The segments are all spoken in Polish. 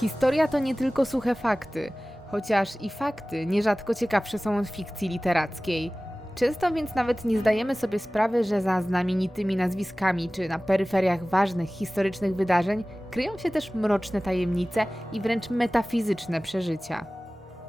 Historia to nie tylko suche fakty, chociaż i fakty nierzadko ciekawsze są od fikcji literackiej. Często więc nawet nie zdajemy sobie sprawy, że za znamienitymi nazwiskami czy na peryferiach ważnych historycznych wydarzeń kryją się też mroczne tajemnice i wręcz metafizyczne przeżycia.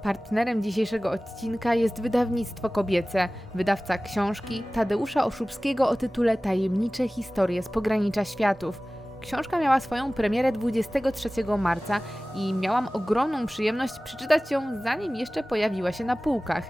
Partnerem dzisiejszego odcinka jest wydawnictwo kobiece, wydawca książki Tadeusza Oszubskiego o tytule Tajemnicze historie z pogranicza światów. Książka miała swoją premierę 23 marca i miałam ogromną przyjemność przeczytać ją zanim jeszcze pojawiła się na półkach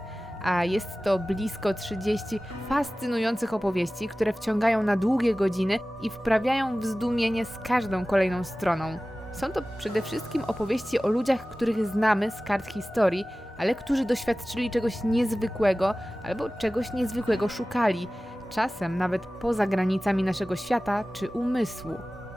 a jest to blisko 30 fascynujących opowieści, które wciągają na długie godziny i wprawiają w zdumienie z każdą kolejną stroną. Są to przede wszystkim opowieści o ludziach, których znamy z kart historii, ale którzy doświadczyli czegoś niezwykłego albo czegoś niezwykłego szukali, czasem nawet poza granicami naszego świata czy umysłu.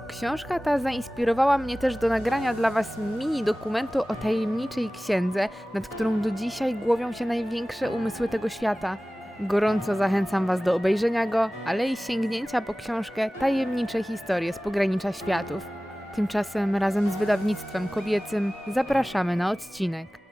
Książka ta zainspirowała mnie też do nagrania dla Was mini dokumentu o tajemniczej księdze, nad którą do dzisiaj głowią się największe umysły tego świata. Gorąco zachęcam Was do obejrzenia go, ale i sięgnięcia po książkę Tajemnicze historie z pogranicza światów. Tymczasem razem z wydawnictwem kobiecym zapraszamy na odcinek.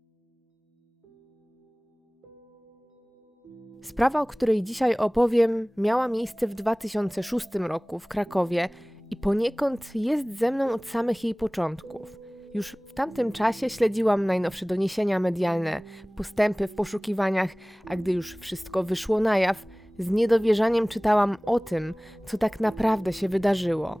Sprawa, o której dzisiaj opowiem, miała miejsce w 2006 roku w Krakowie i poniekąd jest ze mną od samych jej początków. Już w tamtym czasie śledziłam najnowsze doniesienia medialne, postępy w poszukiwaniach, a gdy już wszystko wyszło na jaw, z niedowierzaniem czytałam o tym, co tak naprawdę się wydarzyło.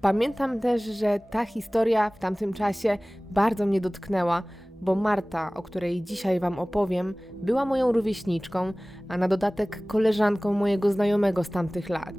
Pamiętam też, że ta historia w tamtym czasie bardzo mnie dotknęła, bo Marta, o której dzisiaj Wam opowiem, była moją rówieśniczką, a na dodatek koleżanką mojego znajomego z tamtych lat.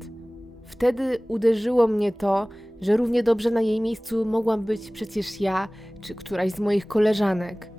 Wtedy uderzyło mnie to, że równie dobrze na jej miejscu mogłam być przecież ja czy któraś z moich koleżanek.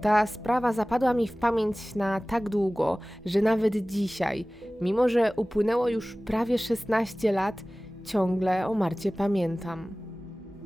Ta sprawa zapadła mi w pamięć na tak długo, że nawet dzisiaj, mimo że upłynęło już prawie 16 lat, ciągle o Marcie pamiętam.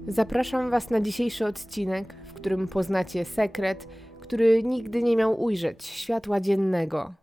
Zapraszam Was na dzisiejszy odcinek, którym poznacie sekret, który nigdy nie miał ujrzeć światła dziennego.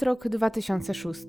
Jest rok 2006.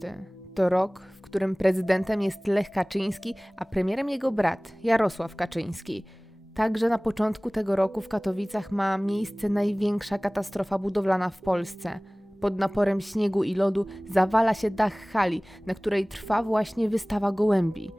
To rok, w którym prezydentem jest Lech Kaczyński, a premierem jego brat Jarosław Kaczyński. Także na początku tego roku w Katowicach ma miejsce największa katastrofa budowlana w Polsce. Pod naporem śniegu i lodu zawala się dach hali, na której trwa właśnie wystawa gołębi.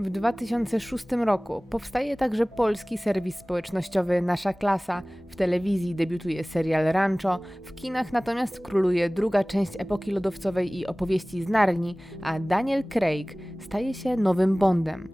W 2006 roku powstaje także polski serwis społecznościowy Nasza Klasa, w telewizji debiutuje serial Rancho, w kinach natomiast króluje druga część epoki lodowcowej i opowieści z Narni, a Daniel Craig staje się nowym Bondem.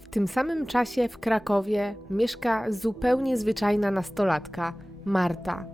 W tym samym czasie w Krakowie mieszka zupełnie zwyczajna nastolatka, Marta.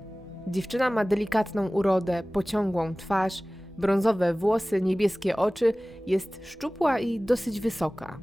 Dziewczyna ma delikatną urodę, pociągłą twarz, brązowe włosy, niebieskie oczy, jest szczupła i dosyć wysoka.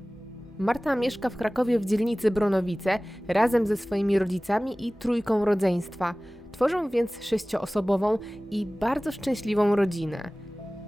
Marta mieszka w Krakowie w dzielnicy Bronowice razem ze swoimi rodzicami i trójką rodzeństwa. Tworzą więc sześcioosobową i bardzo szczęśliwą rodzinę.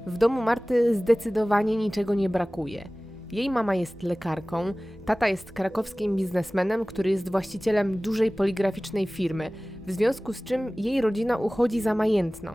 W domu Marty zdecydowanie niczego nie brakuje. Jej mama jest lekarką, tata jest krakowskim biznesmenem, który jest właścicielem dużej poligraficznej firmy, w związku z czym jej rodzina uchodzi za majętną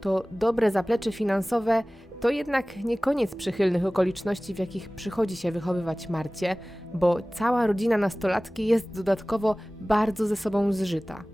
to dobre zaplecze finansowe to jednak nie koniec przychylnych okoliczności, w jakich przychodzi się wychowywać Marcie, bo cała rodzina nastolatki jest dodatkowo bardzo ze sobą zżyta.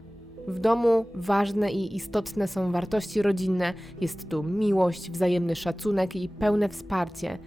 W domu ważne i istotne są wartości rodzinne, jest tu miłość, wzajemny szacunek i pełne wsparcie.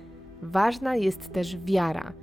Ważna jest też wiara.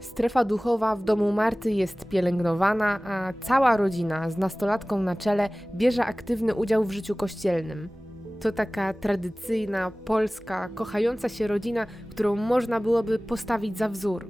Strefa duchowa w domu Marty jest pielęgnowana, a cała rodzina z nastolatką na czele bierze aktywny udział w życiu kościelnym. To taka tradycyjna, polska, kochająca się rodzina, którą można byłoby postawić za wzór.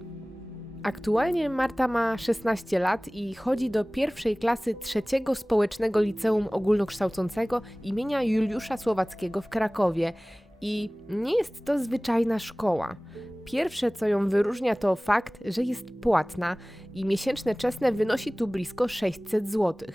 Aktualnie Marta ma 16 lat i chodzi do pierwszej klasy trzeciego społecznego liceum ogólnokształcącego imienia Juliusza Słowackiego w Krakowie. I nie jest to zwyczajna szkoła. Pierwsze, co ją wyróżnia, to fakt, że jest płatna i miesięczne czesne wynosi tu blisko 600 zł.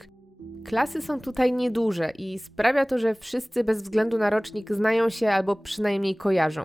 Klasy są tutaj nieduże i sprawia to, że wszyscy bez względu na rocznik znają się albo przynajmniej kojarzą.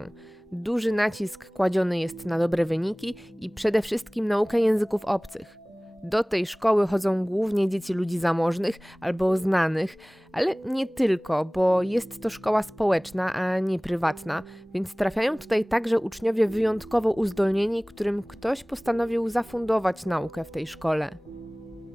Duży nacisk kładziony jest na dobre wyniki i przede wszystkim naukę języków obcych. Do tej szkoły chodzą głównie dzieci ludzi zamożnych albo znanych, ale nie tylko, bo jest to szkoła społeczna, a nie prywatna, więc trafiają tutaj także uczniowie wyjątkowo uzdolnieni, którym ktoś postanowił zafundować naukę w tej szkole.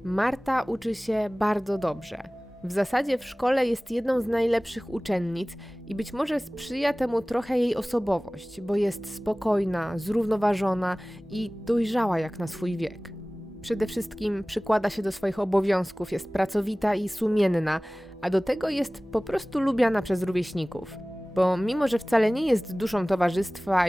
Marta uczy się bardzo dobrze. W zasadzie w szkole jest jedną z najlepszych uczennic i być może sprzyja temu trochę jej osobowość, bo jest spokojna, zrównoważona i dojrzała jak na swój wiek. Przede wszystkim przykłada się do swoich obowiązków, jest pracowita i sumienna, a do tego jest po prostu lubiana przez rówieśników. Bo mimo, że wcale nie jest duszą towarzystwa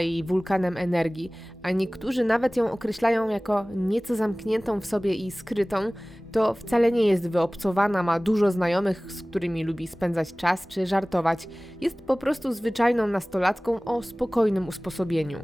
i wulkanem energii, a niektórzy nawet ją określają jako nieco zamkniętą w sobie i skrytą, to wcale nie jest wyobcowana, ma dużo znajomych, z którymi lubi spędzać czas czy żartować. Jest po prostu zwyczajną nastolatką o spokojnym usposobieniu.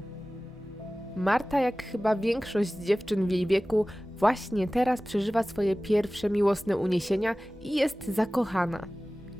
Marta, jak chyba większość dziewczyn w jej wieku, właśnie teraz przeżywa swoje pierwsze miłosne uniesienia i jest zakochana.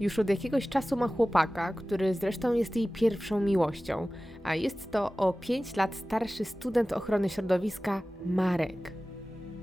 Już od jakiegoś czasu ma chłopaka, który zresztą jest jej pierwszą miłością, a jest to o 5 lat starszy student ochrony środowiska Marek.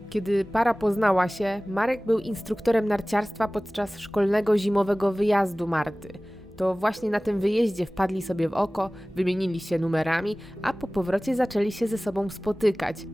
Kiedy para poznała się, Marek był instruktorem narciarstwa podczas szkolnego zimowego wyjazdu Marty. To właśnie na tym wyjeździe wpadli sobie w oko, wymienili się numerami, a po powrocie zaczęli się ze sobą spotykać.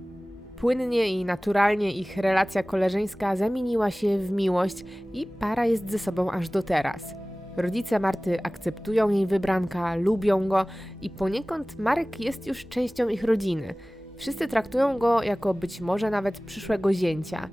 Płynnie i naturalnie ich relacja koleżeńska zamieniła się w miłość i para jest ze sobą aż do teraz. Rodzice Marty akceptują jej wybranka, lubią go i poniekąd Marek jest już częścią ich rodziny. Wszyscy traktują go jako być może nawet przyszłego zięcia.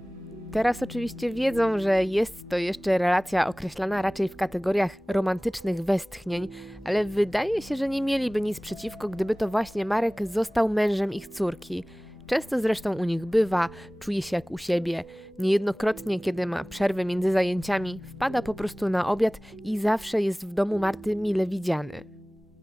Teraz oczywiście wiedzą, że jest to jeszcze relacja określana raczej w kategoriach romantycznych westchnień, ale wydaje się, że nie mieliby nic przeciwko, gdyby to właśnie Marek został mężem ich córki. Często zresztą u nich bywa, czuje się jak u siebie. Niejednokrotnie, kiedy ma przerwy między zajęciami, wpada po prostu na obiad i zawsze jest w domu Marty mile widziany.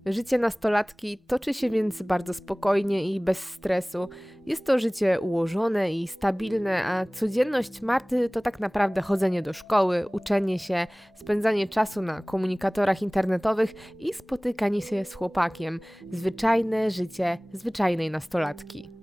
Życie nastolatki toczy się więc bardzo spokojnie i bez stresu. Jest to życie ułożone i stabilne, a codzienność Marty to tak naprawdę chodzenie do szkoły, uczenie się, spędzanie czasu na komunikatorach internetowych i spotykanie się z chłopakiem. Zwyczajne życie zwyczajnej nastolatki.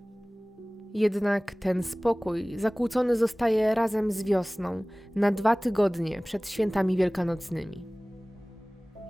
Jednak ten spokój zakłócony zostaje razem z wiosną, na dwa tygodnie przed świętami wielkanocnymi.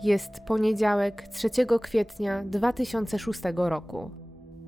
Jest poniedziałek 3 kwietnia 2006 roku.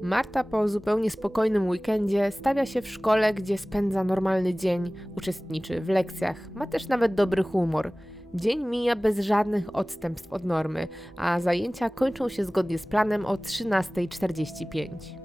Marta po zupełnie spokojnym weekendzie stawia się w szkole, gdzie spędza normalny dzień, uczestniczy w lekcjach, ma też nawet dobry humor. Dzień mija bez żadnych odstępstw od normy, a zajęcia kończą się zgodnie z planem o 13.45.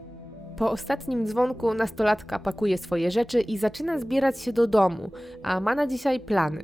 Po ostatnim dzwonku nastolatka pakuje swoje rzeczy i zaczyna zbierać się do domu, a ma na dzisiaj plany.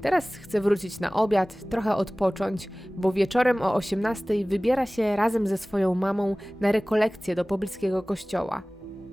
Teraz chce wrócić na obiad, trochę odpocząć, bo wieczorem o 18 wybiera się razem ze swoją mamą na rekolekcję do pobliskiego kościoła.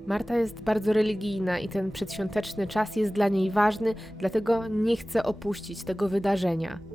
Marta jest bardzo religijna i ten przedświąteczny czas jest dla niej ważny, dlatego nie chce opuścić tego wydarzenia.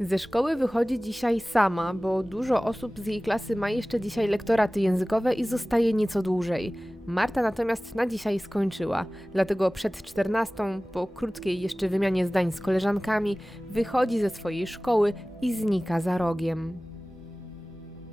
Ze szkoły wychodzi dzisiaj sama, bo dużo osób z jej klasy ma jeszcze dzisiaj lektoraty językowe i zostaje nieco dłużej. Marta natomiast na dzisiaj skończyła, dlatego przed 14, po krótkiej jeszcze wymianie zdań z koleżankami, wychodzi ze swojej szkoły i znika za rogiem.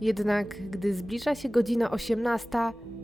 Jednak gdy zbliża się godzina 18,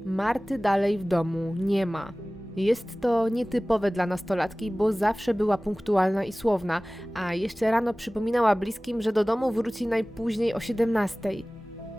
Marty dalej w domu nie ma. Jest to nietypowe dla nastolatki, bo zawsze była punktualna i słowna, a jeszcze rano przypominała bliskim, że do domu wróci najpóźniej o 17.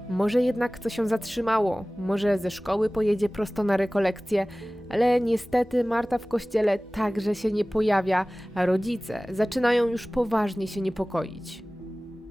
Może jednak co się zatrzymało, może ze szkoły pojedzie prosto na rekolekcję, ale niestety Marta w kościele także się nie pojawia, a rodzice zaczynają już poważnie się niepokoić.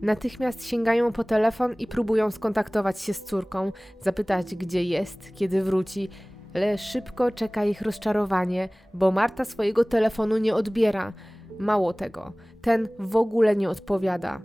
Natychmiast sięgają po telefon i próbują skontaktować się z córką, zapytać gdzie jest, kiedy wróci, ale szybko czeka ich rozczarowanie, bo Marta swojego telefonu nie odbiera. Mało tego, ten w ogóle nie odpowiada.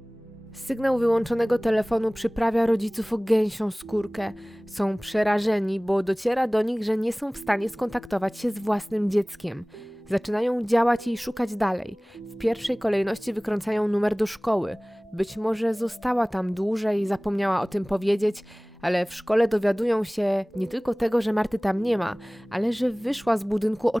Sygnał wyłączonego telefonu przyprawia rodziców o gęsią skórkę. Są przerażeni, bo dociera do nich, że nie są w stanie skontaktować się z własnym dzieckiem. Zaczynają działać i szukać dalej. W pierwszej kolejności wykręcają numer do szkoły. Być może została tam dłużej, zapomniała o tym powiedzieć, ale w szkole dowiadują się nie tylko tego, że Marty tam nie ma, ale że wyszła z budynku o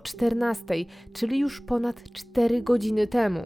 14, czyli już ponad 4 godziny temu.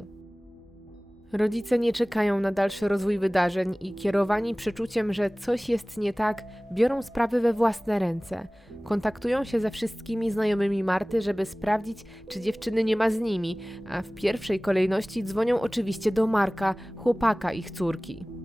Rodzice nie czekają na dalszy rozwój wydarzeń i kierowani przeczuciem, że coś jest nie tak, biorą sprawy we własne ręce. Kontaktują się ze wszystkimi znajomymi Marty, żeby sprawdzić, czy dziewczyny nie ma z nimi, a w pierwszej kolejności dzwonią oczywiście do Marka, chłopaka ich córki.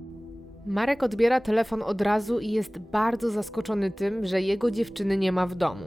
Marek odbiera telefon od razu i jest bardzo zaskoczony tym, że jego dziewczyny nie ma w domu.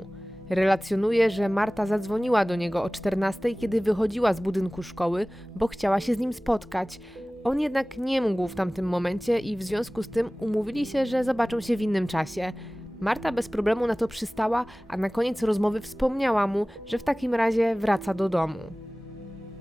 Relacjonuje, że Marta zadzwoniła do niego o 14, kiedy wychodziła z budynku szkoły, bo chciała się z nim spotkać. On jednak nie mógł w tamtym momencie i w związku z tym umówili się, że zobaczą się w innym czasie. Marta bez problemu na to przystała, a na koniec rozmowy wspomniała mu, że w takim razie wraca do domu.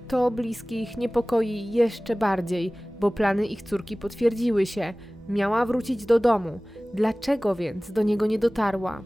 To bliskich niepokoi jeszcze bardziej, bo plany ich córki potwierdziły się. Miała wrócić do domu. Dlaczego więc do niego nie dotarła?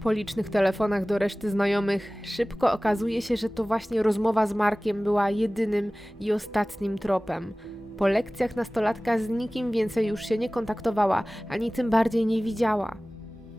Po licznych telefonach do reszty znajomych szybko okazuje się, że to właśnie rozmowa z Markiem była jedynym i ostatnim tropem. Po lekcjach nastolatka z nikim więcej już się nie kontaktowała, ani tym bardziej nie widziała.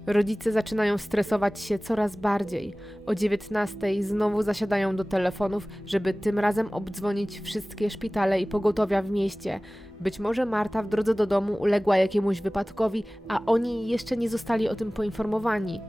Rodzice zaczynają stresować się coraz bardziej. O 19 znowu zasiadają do telefonów, żeby tym razem obdzwonić wszystkie szpitale i pogotowia w mieście. Być może Marta w drodze do domu uległa jakiemuś wypadkowi, a oni jeszcze nie zostali o tym poinformowani.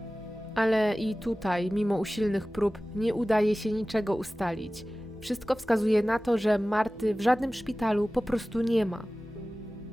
Ale i tutaj, mimo usilnych prób, nie udaje się niczego ustalić. Wszystko wskazuje na to, że Marty w żadnym szpitalu po prostu nie ma.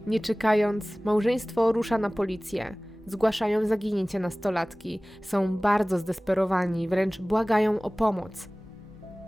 Nie czekając, małżeństwo rusza na policję. Zgłaszają zaginięcie nastolatki. Są bardzo zdesperowani, wręcz błagają o pomoc.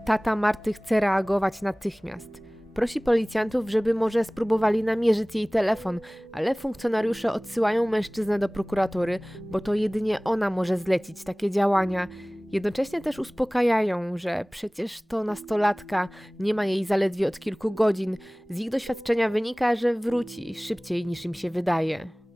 Tata Marty chce reagować natychmiast. Prosi policjantów, żeby może spróbowali namierzyć jej telefon, ale funkcjonariusze odsyłają mężczyznę do prokuratury, bo to jedynie ona może zlecić takie działania. Jednocześnie też uspokajają, że przecież to nastolatka, nie ma jej zaledwie od kilku godzin. Z ich doświadczenia wynika, że wróci szybciej niż im się wydaje.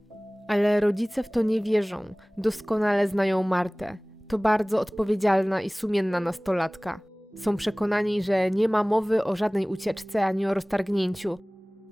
Ale rodzice w to nie wierzą, doskonale znają Martę. To bardzo odpowiedzialna i sumienna nastolatka. Są przekonani, że nie ma mowy o żadnej ucieczce ani o roztargnięciu.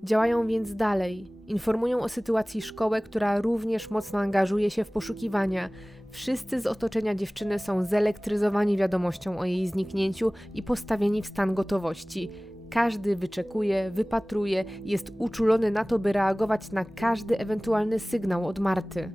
Działają więc dalej. Informują o sytuacji szkołę, która również mocno angażuje się w poszukiwania. Wszyscy z otoczenia dziewczyny są zelektryzowani wiadomością o jej zniknięciu i postawieni w stan gotowości. Każdy wyczekuje, wypatruje, jest uczulony na to, by reagować na każdy ewentualny sygnał od Marty.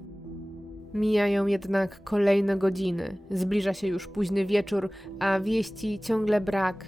Mijają jednak kolejne godziny. Zbliża się już późny wieczór, a wieści ciągle brak.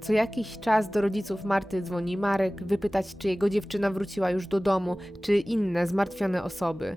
Co jakiś czas do rodziców Marty dzwoni Marek, wypytać, czy jego dziewczyna wróciła już do domu, czy inne zmartwione osoby.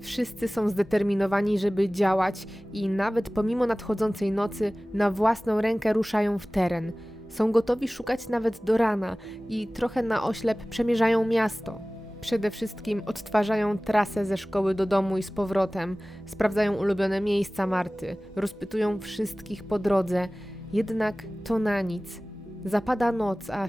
Wszyscy są zdeterminowani, żeby działać i nawet pomimo nadchodzącej nocy na własną rękę ruszają w teren. Są gotowi szukać nawet do rana i trochę na oślep przemierzają miasto. Przede wszystkim odtwarzają trasę ze szkoły do domu i z powrotem, sprawdzają ulubione miejsca Marty, rozpytują wszystkich po drodze, jednak to na nic. Zapada noc, a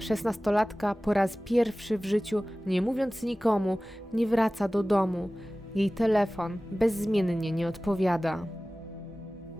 szesnastolatka po raz pierwszy w życiu, nie mówiąc nikomu, nie wraca do domu. Jej telefon bezzmiennie nie odpowiada.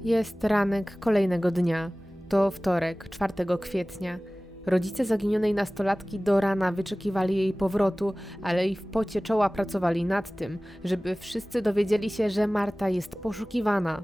Jest ranek kolejnego dnia. To wtorek, 4 kwietnia. Rodzice zaginionej nastolatki do rana wyczekiwali jej powrotu, ale i w pocie czoła pracowali nad tym, żeby wszyscy dowiedzieli się, że Marta jest poszukiwana.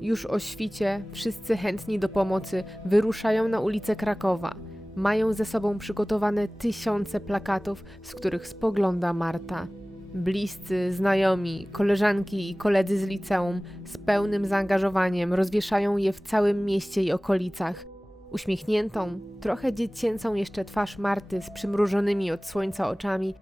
Już o świcie wszyscy chętni do pomocy wyruszają na ulicę Krakowa. Mają ze sobą przygotowane tysiące plakatów, z których spogląda Marta. Bliscy, znajomi, koleżanki i koledzy z liceum z pełnym zaangażowaniem rozwieszają je w całym mieście i okolicach. Uśmiechniętą, trochę dziecięcą jeszcze twarz Marty z przymrużonymi od słońca oczami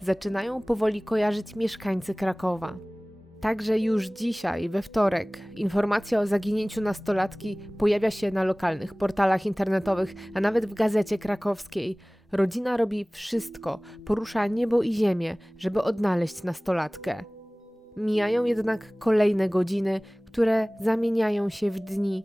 zaczynają powoli kojarzyć mieszkańcy Krakowa. Także już dzisiaj, we wtorek, informacja o zaginięciu nastolatki pojawia się na lokalnych portalach internetowych, a nawet w gazecie krakowskiej. Rodzina robi wszystko, porusza niebo i ziemię, żeby odnaleźć nastolatkę. Mijają jednak kolejne godziny, które zamieniają się w dni,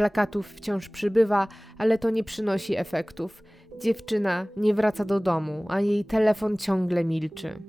Plakatów wciąż przybywa, ale to nie przynosi efektów. Dziewczyna nie wraca do domu, a jej telefon ciągle milczy.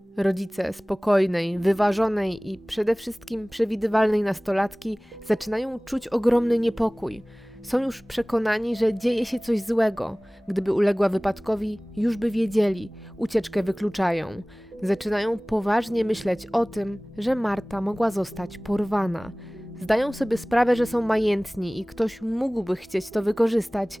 Rodzice spokojnej, wyważonej i przede wszystkim przewidywalnej nastolatki zaczynają czuć ogromny niepokój. Są już przekonani, że dzieje się coś złego. Gdyby uległa wypadkowi, już by wiedzieli, ucieczkę wykluczają. Zaczynają poważnie myśleć o tym, że Marta mogła zostać porwana. Zdają sobie sprawę, że są majętni i ktoś mógłby chcieć to wykorzystać,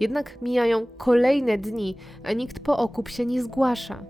jednak mijają kolejne dni, a nikt po okup się nie zgłasza.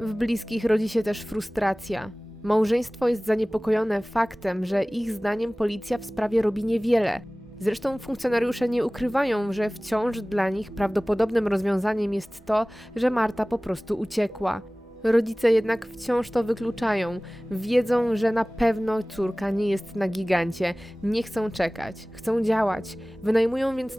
W bliskich rodzi się też frustracja. Małżeństwo jest zaniepokojone faktem, że ich zdaniem policja w sprawie robi niewiele. Zresztą funkcjonariusze nie ukrywają, że wciąż dla nich prawdopodobnym rozwiązaniem jest to, że Marta po prostu uciekła. Rodzice jednak wciąż to wykluczają. Wiedzą, że na pewno córka nie jest na gigancie. Nie chcą czekać, chcą działać. Wynajmują więc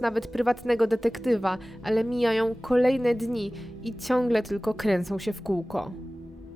nawet prywatnego detektywa, ale mijają kolejne dni i ciągle tylko kręcą się w kółko.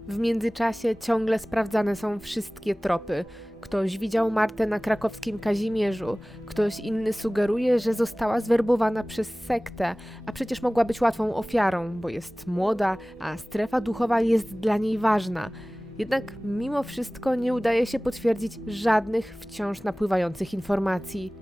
W międzyczasie ciągle sprawdzane są wszystkie tropy. Ktoś widział Martę na krakowskim Kazimierzu, ktoś inny sugeruje, że została zwerbowana przez sektę, a przecież mogła być łatwą ofiarą, bo jest młoda, a strefa duchowa jest dla niej ważna. Jednak mimo wszystko nie udaje się potwierdzić żadnych wciąż napływających informacji.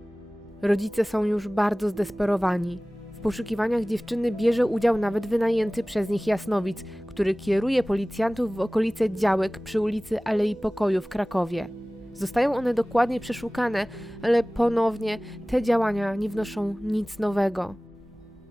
Rodzice są już bardzo zdesperowani poszukiwaniach dziewczyny bierze udział nawet wynajęty przez nich Jasnowic, który kieruje policjantów w okolice działek przy ulicy Alei Pokoju w Krakowie. Zostają one dokładnie przeszukane, ale ponownie te działania nie wnoszą nic nowego.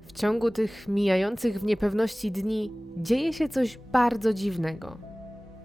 W ciągu tych mijających w niepewności dni dzieje się coś bardzo dziwnego.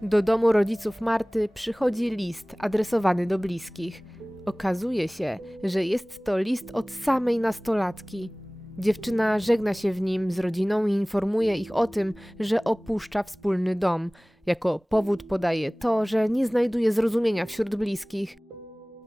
Do domu rodziców Marty przychodzi list adresowany do bliskich. Okazuje się, że jest to list od samej nastolatki. Dziewczyna żegna się w nim z rodziną i informuje ich o tym, że opuszcza wspólny dom. Jako powód podaje to, że nie znajduje zrozumienia wśród bliskich.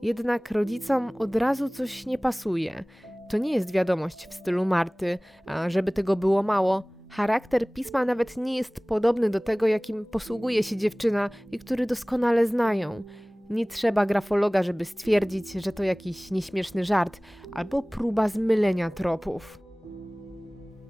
Jednak rodzicom od razu coś nie pasuje. To nie jest wiadomość w stylu Marty, a żeby tego było mało, charakter pisma nawet nie jest podobny do tego, jakim posługuje się dziewczyna i który doskonale znają. Nie trzeba grafologa, żeby stwierdzić, że to jakiś nieśmieszny żart albo próba zmylenia tropów.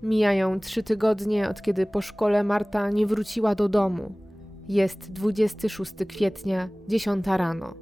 Mijają trzy tygodnie, od kiedy po szkole Marta nie wróciła do domu. Jest 26 kwietnia, 10 rano.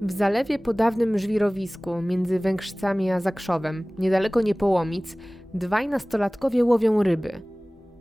W zalewie po dawnym żwirowisku między Węgrzcami a Zakrzowem, niedaleko Niepołomic, dwaj nastolatkowie łowią ryby.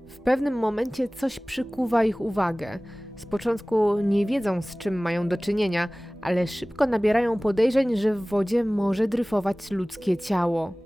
W pewnym momencie coś przykuwa ich uwagę – z początku nie wiedzą, z czym mają do czynienia, ale szybko nabierają podejrzeń, że w wodzie może dryfować ludzkie ciało.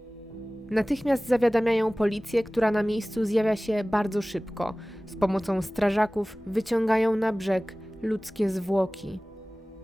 Natychmiast zawiadamiają policję, która na miejscu zjawia się bardzo szybko. Z pomocą strażaków wyciągają na brzeg ludzkie zwłoki.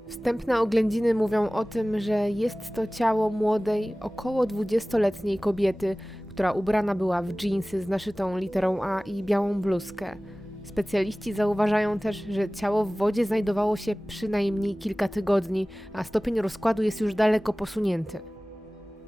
Wstępne oględziny mówią o tym, że jest to ciało młodej, około 20-letniej kobiety, która ubrana była w dżinsy z naszytą literą A i białą bluzkę. Specjaliści zauważają też, że ciało w wodzie znajdowało się przynajmniej kilka tygodni, a stopień rozkładu jest już daleko posunięty.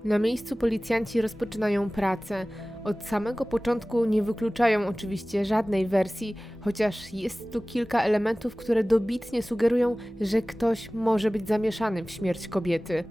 Na miejscu policjanci rozpoczynają pracę. Od samego początku nie wykluczają oczywiście żadnej wersji, chociaż jest tu kilka elementów, które dobitnie sugerują, że ktoś może być zamieszany w śmierć kobiety.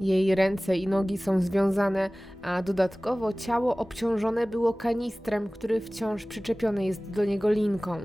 Jej ręce i nogi są związane, a dodatkowo ciało obciążone było kanistrem, który wciąż przyczepiony jest do niego linką.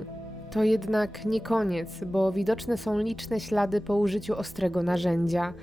To jednak nie koniec, bo widoczne są liczne ślady po użyciu ostrego narzędzia.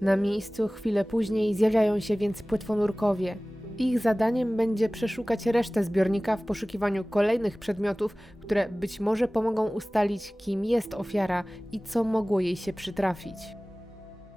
Na miejscu chwilę później zjawiają się więc płetwonurkowie. Ich zadaniem będzie przeszukać resztę zbiornika w poszukiwaniu kolejnych przedmiotów, które być może pomogą ustalić, kim jest ofiara i co mogło jej się przytrafić.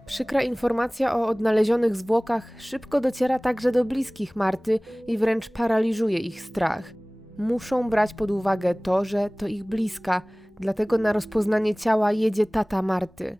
Przykra informacja o odnalezionych zwłokach szybko dociera także do bliskich Marty i wręcz paraliżuje ich strach. Muszą brać pod uwagę to, że to ich bliska, dlatego na rozpoznanie ciała jedzie tata Marty.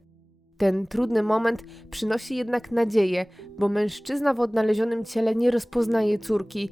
Ten trudny moment przynosi jednak nadzieję, bo mężczyzna w odnalezionym ciele nie rozpoznaje córki,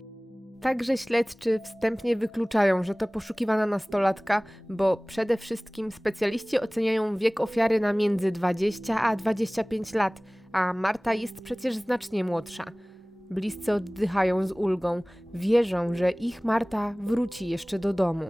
Także śledczy wstępnie wykluczają, że to poszukiwana nastolatka, bo przede wszystkim specjaliści oceniają wiek ofiary na między 20 a 25 lat, a Marta jest przecież znacznie młodsza. Bliscy oddychają z ulgą, wierzą, że ich Marta wróci jeszcze do domu.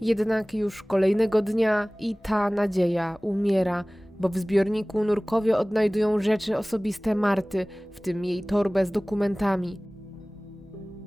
Jednak już kolejnego dnia i ta nadzieja umiera, bo w zbiorniku nurkowie odnajdują rzeczy osobiste Marty, w tym jej torbę z dokumentami.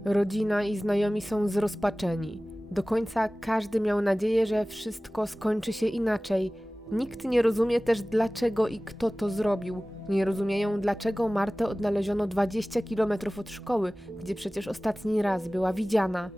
Rodzina i znajomi są zrozpaczeni. Do końca każdy miał nadzieję, że wszystko skończy się inaczej. Nikt nie rozumie też dlaczego i kto to zrobił. Nie rozumieją dlaczego Martę odnaleziono 20 km od szkoły, gdzie przecież ostatni raz była widziana.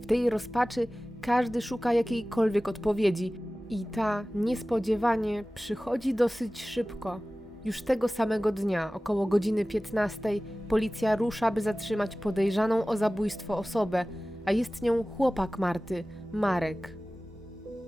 W tej rozpaczy Każdy szuka jakiejkolwiek odpowiedzi i ta niespodziewanie przychodzi dosyć szybko. Już tego samego dnia, około godziny 15, policja rusza, by zatrzymać podejrzaną o zabójstwo osobę, a jest nią chłopak Marty, Marek.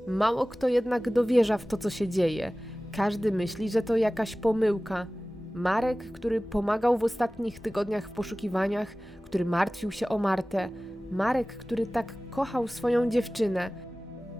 Mało kto jednak dowierza w to, co się dzieje. Każdy myśli, że to jakaś pomyłka. Marek, który pomagał w ostatnich tygodniach w poszukiwaniach, który martwił się o Martę, Marek, który tak kochał swoją dziewczynę.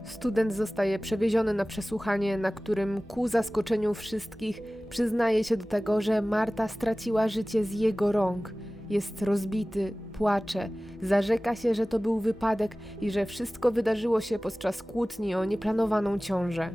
Student zostaje przewieziony na przesłuchanie, na którym ku zaskoczeniu wszystkich przyznaje się do tego, że Marta straciła życie z jego rąk. Jest rozbity, płacze, zarzeka się, że to był wypadek i że wszystko wydarzyło się podczas kłótni o nieplanowaną ciążę.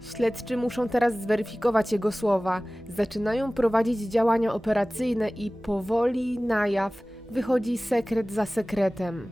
Śledczy muszą teraz zweryfikować jego słowa, zaczynają prowadzić działania operacyjne i powoli na jaw wychodzi sekret za sekretem.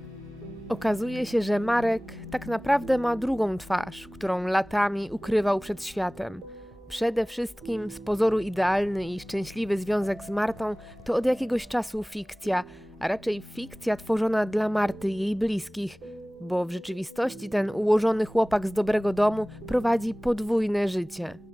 Okazuje się, że Marek tak naprawdę ma drugą twarz, którą latami ukrywał przed światem. Przede wszystkim z pozoru idealny i szczęśliwy związek z Martą to od jakiegoś czasu fikcja, a raczej fikcja tworzona dla Marty i jej bliskich, bo w rzeczywistości ten ułożony chłopak z dobrego domu prowadzi podwójne życie.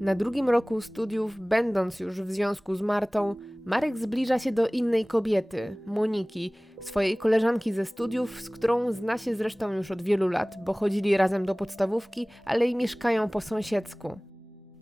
Na drugim roku studiów, będąc już w związku z Martą, Marek zbliża się do innej kobiety, Moniki, swojej koleżanki ze studiów, z którą zna się zresztą już od wielu lat, bo chodzili razem do podstawówki, ale i mieszkają po sąsiedzku.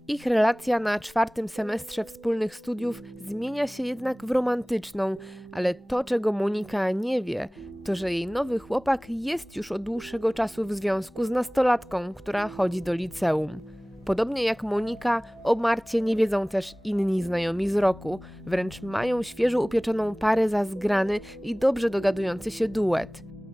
Ich relacja na czwartym semestrze wspólnych studiów zmienia się jednak w romantyczną, ale to, czego Monika nie wie, to że jej nowy chłopak jest już od dłuższego czasu w związku z nastolatką, która chodzi do liceum. Podobnie jak Monika, o Marcie nie wiedzą też inni znajomi z roku, wręcz mają świeżo upieczoną parę za zgrany i dobrze dogadujący się duet.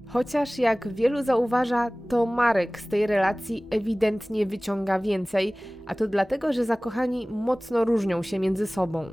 Chociaż jak wielu zauważa, to Marek z tej relacji ewidentnie wyciąga więcej, a to dlatego, że zakochani mocno różnią się między sobą.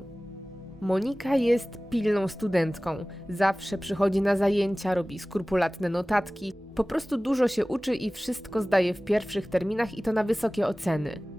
Monika jest pilną studentką, zawsze przychodzi na zajęcia, robi skrupulatne notatki, po prostu dużo się uczy i wszystko zdaje w pierwszych terminach i to na wysokie oceny.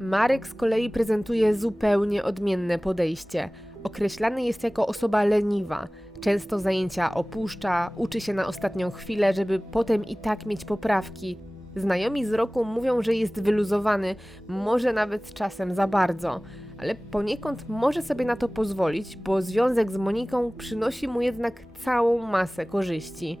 Marek z kolei prezentuje zupełnie odmienne podejście. Określany jest jako osoba leniwa. Często zajęcia opuszcza, uczy się na ostatnią chwilę, żeby potem i tak mieć poprawki. Znajomi z roku mówią, że jest wyluzowany, może nawet czasem za bardzo, ale poniekąd może sobie na to pozwolić, bo związek z Moniką przynosi mu jednak całą masę korzyści.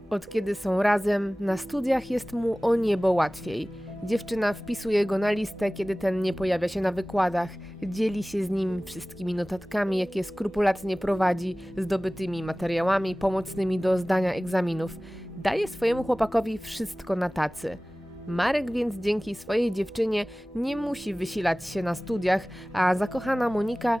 Od kiedy są razem, na studiach jest mu o niebo łatwiej. Dziewczyna wpisuje go na listę, kiedy ten nie pojawia się na wykładach, dzieli się z nim wszystkimi notatkami, jakie skrupulatnie prowadzi, zdobytymi materiałami pomocnymi do zdania egzaminów. Daje swojemu chłopakowi wszystko na tacy. Marek więc dzięki swojej dziewczynie nie musi wysilać się na studiach, a zakochana Monika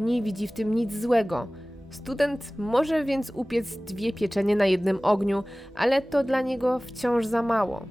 nie widzi w tym nic złego. Student może więc upiec dwie pieczenie na jednym ogniu, ale to dla niego wciąż za mało.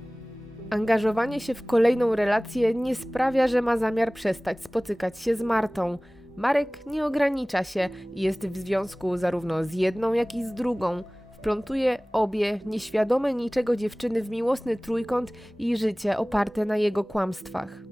Angażowanie się w kolejną relację nie sprawia, że ma zamiar przestać spotykać się z Martą. Marek nie ogranicza się i jest w związku zarówno z jedną, jak i z drugą. Wplątuje obie nieświadome niczego dziewczyny w miłosny trójkąt i życie oparte na jego kłamstwach.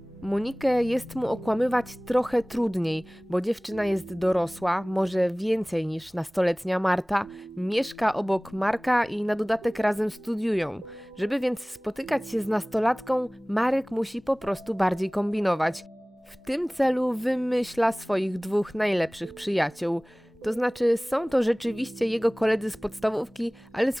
Monikę jest mu okłamywać trochę trudniej, bo dziewczyna jest dorosła, może więcej niż nastoletnia Marta, mieszka obok Marka i na dodatek razem studiują. Żeby więc spotykać się z nastolatką, Marek musi po prostu bardziej kombinować. W tym celu wymyśla swoich dwóch najlepszych przyjaciół. To znaczy, są to rzeczywiście jego koledzy z podstawówki, ale z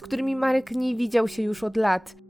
którymi Marek nie widział się już od lat.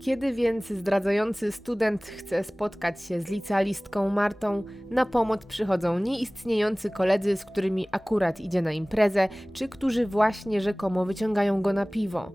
Kiedy więc zdradzający student chce spotkać się z licealistką Martą, na pomoc przychodzą nieistniejący koledzy, z którymi akurat idzie na imprezę, czy którzy właśnie rzekomo wyciągają go na piwo.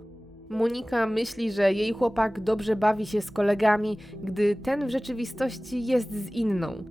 Monika myśli, że jej chłopak dobrze bawi się z kolegami, gdy ten w rzeczywistości jest z inną.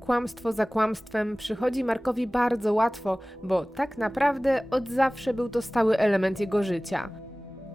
Kłamstwo za kłamstwem przychodzi Markowi bardzo łatwo, bo tak naprawdę od zawsze był to stały element jego życia.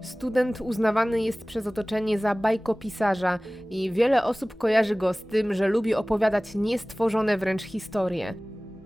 Student uznawany jest przez otoczenie za bajkopisarza i wiele osób kojarzy go z tym, że lubi opowiadać niestworzone wręcz historie.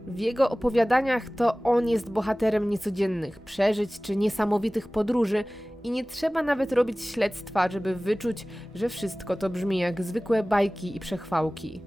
W jego opowiadaniach to on jest bohaterem niecodziennych przeżyć czy niesamowitych podróży i nie trzeba nawet robić śledztwa, żeby wyczuć, że wszystko to brzmi jak zwykłe bajki i przechwałki.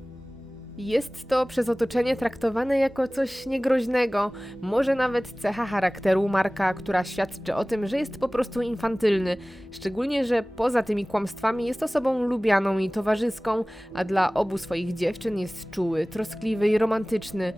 Jest to przez otoczenie traktowane jako coś niegroźnego, może nawet cecha charakteru Marka, która świadczy o tym, że jest po prostu infantylny. Szczególnie, że poza tymi kłamstwami jest osobą lubianą i towarzyską, a dla obu swoich dziewczyn jest czuły, troskliwy i romantyczny.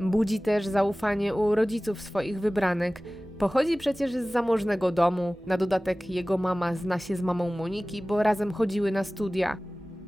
Budzi też zaufanie u rodziców swoich wybranek. Pochodzi przecież z zamożnego domu, na dodatek jego mama zna się z mamą Moniki, bo razem chodziły na studia.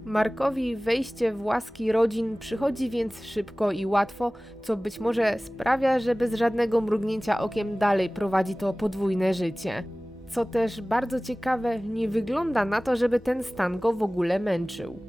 Markowi wejście w łaski rodzin przychodzi więc szybko i łatwo, co być może sprawia, że bez żadnego mrugnięcia okiem dalej prowadzi to podwójne życie. Co też bardzo ciekawe, nie wygląda na to, żeby ten stan go w ogóle męczył.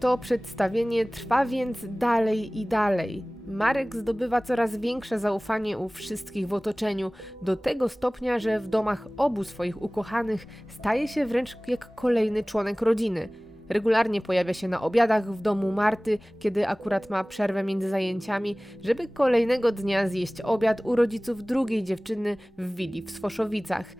To przedstawienie trwa więc dalej i dalej. Marek zdobywa coraz większe zaufanie u wszystkich w otoczeniu, do tego stopnia, że w domach obu swoich ukochanych staje się wręcz jak kolejny członek rodziny – Regularnie pojawia się na obiadach w domu Marty, kiedy akurat ma przerwę między zajęciami, żeby kolejnego dnia zjeść obiad u rodziców drugiej dziewczyny w willi w Swoszowicach.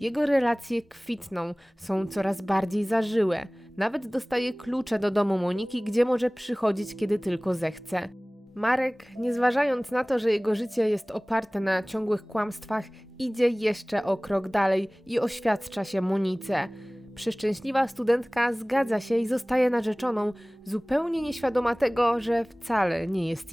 Jego relacje kwitną, są coraz bardziej zażyłe. Nawet dostaje klucze do domu Moniki, gdzie może przychodzić, kiedy tylko zechce. Marek, nie zważając na to, że jego życie jest oparte na ciągłych kłamstwach, idzie jeszcze o krok dalej i oświadcza się Monice. Przeszczęśliwa studentka zgadza się i zostaje narzeczoną, zupełnie nieświadoma tego, że wcale nie jest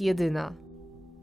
jedyna.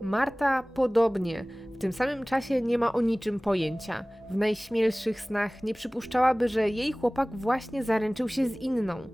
Marta podobnie. W tym samym czasie nie ma o niczym pojęcia. W najśmielszych snach nie przypuszczałaby, że jej chłopak właśnie zaręczył się z inną.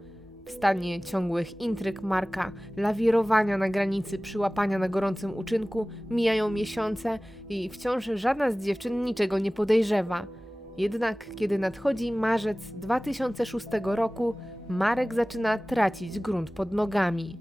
W stanie ciągłych intryg Marka, lawirowania na granicy przyłapania na gorącym uczynku, mijają miesiące i wciąż żadna z dziewczyn niczego nie podejrzewa. Jednak kiedy nadchodzi marzec 2006 roku, Marek zaczyna tracić grunt pod nogami.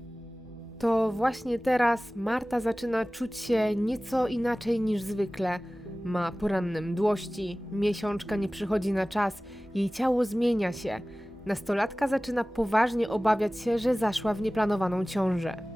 To właśnie teraz Marta zaczyna czuć się nieco inaczej niż zwykle. Ma poranne mdłości, miesiączka nie przychodzi na czas, jej ciało zmienia się. Nastolatka zaczyna poważnie obawiać się, że zaszła w nieplanowaną ciążę.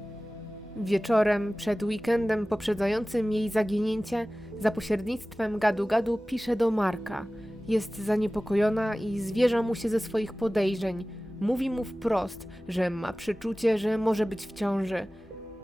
Wieczorem, przed weekendem poprzedzającym jej zaginięcie, za pośrednictwem gadu-gadu pisze do Marka – jest zaniepokojona i zwierza mu się ze swoich podejrzeń. Mówi mu wprost, że ma przeczucie, że może być w ciąży.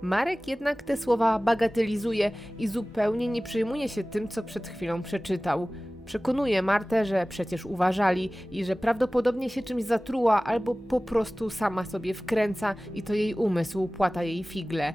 Marek jednak te słowa bagatelizuje i zupełnie nie przejmuje się tym, co przed chwilą przeczytał. Przekonuje Martę, że przecież uważali i że prawdopodobnie się czymś zatruła albo po prostu sama sobie wkręca i to jej umysł płata jej figle.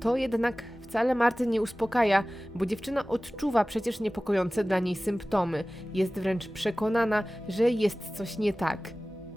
To jednak wcale Marty nie uspokaja, bo dziewczyna odczuwa przecież niepokojące dla niej symptomy. Jest wręcz przekonana, że jest coś nie tak.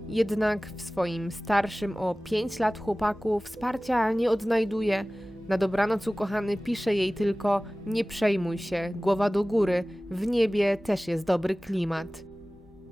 Jednak w swoim starszym o 5 lat chłopaku wsparcia nie odnajduje. Na dobranoc ukochany pisze jej tylko: Nie przejmuj się, głowa do góry, w niebie też jest dobry klimat.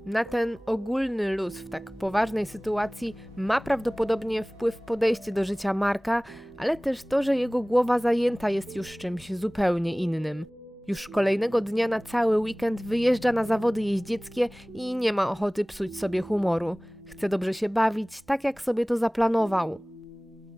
Na ten ogólny luz w tak poważnej sytuacji ma prawdopodobnie wpływ podejście do życia Marka, ale też to, że jego głowa zajęta jest już czymś zupełnie innym. Już kolejnego dnia na cały weekend wyjeżdża na zawody jeździeckie i nie ma ochoty psuć sobie humoru. Chce dobrze się bawić, tak jak sobie to zaplanował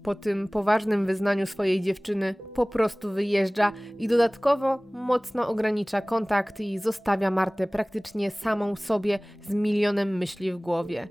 po tym poważnym wyznaniu swojej dziewczyny po prostu wyjeżdża i dodatkowo mocno ogranicza kontakt i zostawia Martę praktycznie samą sobie z milionem myśli w głowie.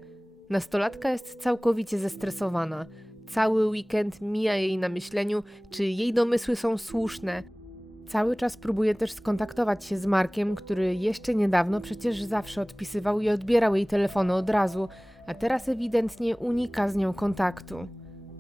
Nastolatka jest całkowicie zestresowana. Cały weekend mija jej na myśleniu, czy jej domysły są słuszne. Cały czas próbuje też skontaktować się z Markiem, który jeszcze niedawno przecież zawsze odpisywał i odbierał jej telefony od razu, a teraz ewidentnie unika z nią kontaktu.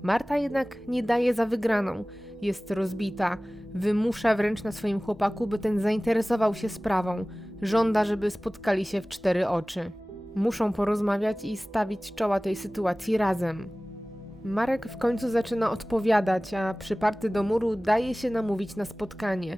Marta jednak nie daje za wygraną. Jest rozbita. Wymusza wręcz na swoim chłopaku, by ten zainteresował się sprawą. Żąda, żeby spotkali się w cztery oczy. Muszą porozmawiać i stawić czoła tej sytuacji razem. Marek w końcu zaczyna odpowiadać, a przyparty do muru daje się namówić na spotkanie.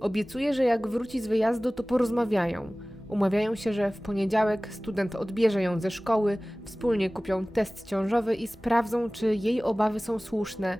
Obiecuje, że jak wróci z wyjazdu, to porozmawiają. Umawiają się, że w poniedziałek student odbierze ją ze szkoły, wspólnie kupią test ciążowy i sprawdzą, czy jej obawy są słuszne.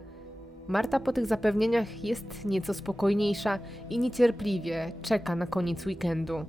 Marta po tych zapewnieniach jest nieco spokojniejsza i niecierpliwie czeka na koniec weekendu.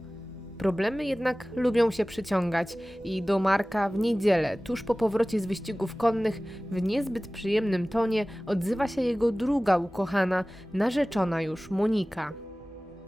Problemy jednak lubią się przyciągać i do Marka w niedzielę, tuż po powrocie z wyścigów konnych, w niezbyt przyjemnym tonie odzywa się jego druga ukochana, narzeczona już Monika.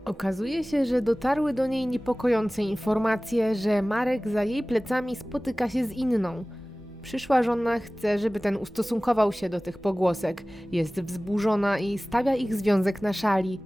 Okazuje się, że dotarły do niej niepokojące informacje, że Marek za jej plecami spotyka się z inną. Przyszła żona chce, żeby ten ustosunkował się do tych pogłosek. Jest wzburzona i stawia ich związek na szali.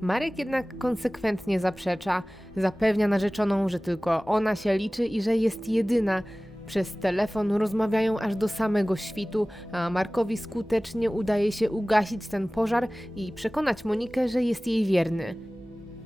Marek jednak konsekwentnie zaprzecza. Zapewnia narzeczoną, że tylko ona się liczy i że jest jedyna. Przez telefon rozmawiają aż do samego świtu, a Markowi skutecznie udaje się ugasić ten pożar i przekonać Monikę, że jest jej wierny.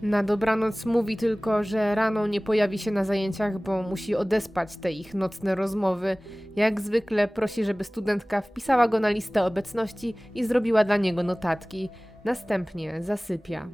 Na dobranoc mówi tylko, że rano nie pojawi się na zajęciach, bo musi odespać te ich nocne rozmowy. Jak zwykle prosi, żeby studentka wpisała go na listę obecności i zrobiła dla niego notatki. Następnie zasypia.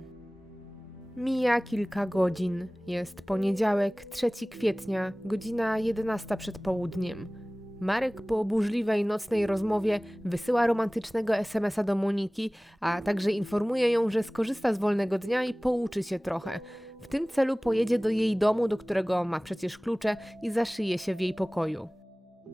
Mija kilka godzin. Jest poniedziałek, 3 kwietnia, godzina 11 przed południem. Marek po burzliwej nocnej rozmowie wysyła romantycznego SMS-a do Moniki, a także informuje ją, że skorzysta z wolnego dnia i pouczy się trochę. W tym celu pojedzie do jej domu, do którego ma przecież klucze i zaszyje się w jej pokoju.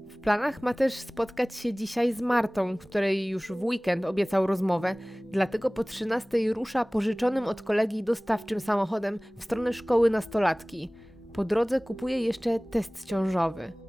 W planach ma też spotkać się dzisiaj z Martą, której już w weekend obiecał rozmowę, dlatego po 13 rusza pożyczonym od kolegi dostawczym samochodem w stronę szkoły nastolatki. Po drodze kupuje jeszcze test ciążowy.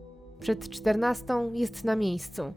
Przed 14 jest na miejscu.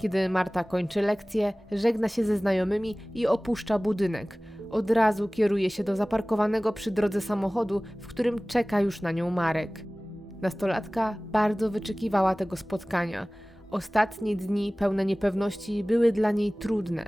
Kiedy Marta kończy lekcję, żegna się ze znajomymi i opuszcza budynek. Od razu kieruje się do zaparkowanego przy drodze samochodu, w którym czeka już na nią Marek. Nastolatka bardzo wyczekiwała tego spotkania. Ostatnie dni pełne niepewności były dla niej trudne.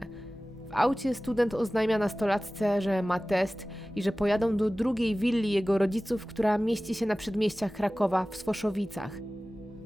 W aucie student oznajmia nastolatce, że ma test i że pojadą do drugiej willi jego rodziców, która mieści się na przedmieściach Krakowa w Swoszowicach.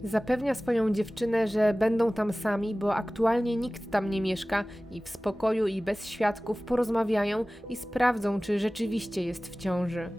Zapewnia swoją dziewczynę, że będą tam sami, bo aktualnie nikt tam nie mieszka i w spokoju i bez świadków porozmawiają i sprawdzą, czy rzeczywiście jest w ciąży.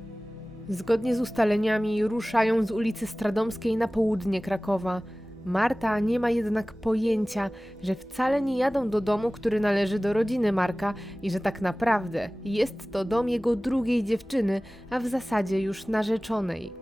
Zgodnie z ustaleniami ruszają z ulicy Stradomskiej na południe Krakowa. Marta nie ma jednak pojęcia, że wcale nie jadą do domu, który należy do rodziny Marka i że tak naprawdę jest to dom jego drugiej dziewczyny, a w zasadzie już narzeczonej.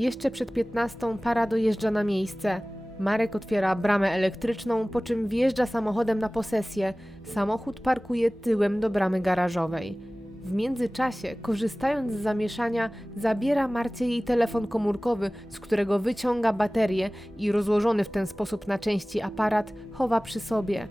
Jeszcze przed 15 para dojeżdża na miejsce. Marek otwiera bramę elektryczną, po czym wjeżdża samochodem na posesję. Samochód parkuje tyłem do bramy garażowej. W międzyczasie, korzystając z zamieszania, zabiera Marcie jej telefon komórkowy, z którego wyciąga baterię i rozłożony w ten sposób na części aparat chowa przy sobie.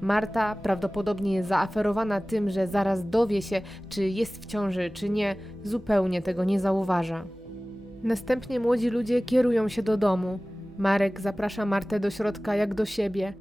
Marta prawdopodobnie zaaferowana tym, że zaraz dowie się, czy jest w ciąży, czy nie, zupełnie tego nie zauważa. Następnie młodzi ludzie kierują się do domu. Marek zaprasza Martę do środka jak do siebie.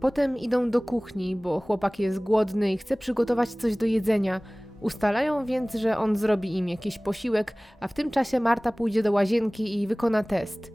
Potem idą do kuchni, bo chłopak jest głodny i chce przygotować coś do jedzenia. Ustalają więc, że on zrobi im jakiś posiłek, a w tym czasie Marta pójdzie do łazienki i wykona test.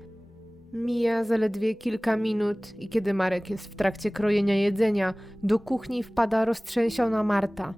Mija zaledwie kilka minut i kiedy Marek jest w trakcie krojenia jedzenia, do kuchni wpada roztrzęsiona Marta.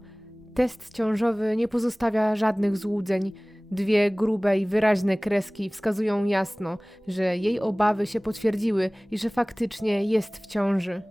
Test ciążowy nie pozostawia żadnych złudzeń. Dwie grube i wyraźne kreski wskazują jasno, że jej obawy się potwierdziły i że faktycznie jest w ciąży.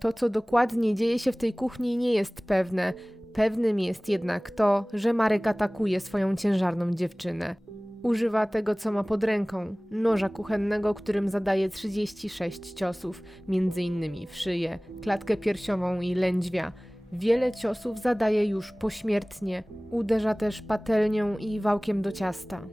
To, co dokładnie dzieje się w tej kuchni, nie jest pewne. Pewnym jest jednak to, że Marek atakuje swoją ciężarną dziewczynę. Używa tego, co ma pod ręką noża kuchennego, którym zadaje 36 ciosów, między innymi w szyję, klatkę piersiową i lędźwia. Wiele ciosów zadaje już pośmiertnie, uderza też patelnią i wałkiem do ciasta.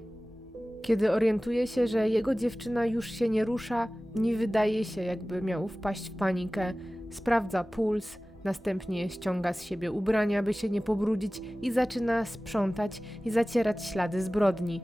Kiedy orientuje się, że jego dziewczyna już się nie rusza, nie wydaje się, jakby miał wpaść w panikę. Sprawdza puls, następnie ściąga z siebie ubrania, by się nie pobrudzić i zaczyna sprzątać i zacierać ślady zbrodni.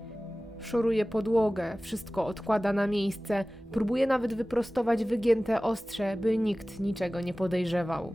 Szoruje podłogę, wszystko odkłada na miejsce, próbuje nawet wyprostować wygięte ostrze, by nikt niczego nie podejrzewał.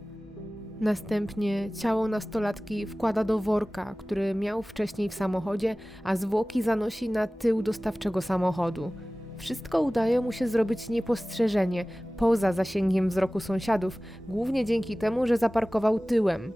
Następnie ciało nastolatki wkłada do worka, który miał wcześniej w samochodzie, a zwłoki zanosi na tył dostawczego samochodu. Wszystko udaje mu się zrobić niepostrzeżenie, poza zasięgiem wzroku sąsiadów, głównie dzięki temu, że zaparkował tyłem.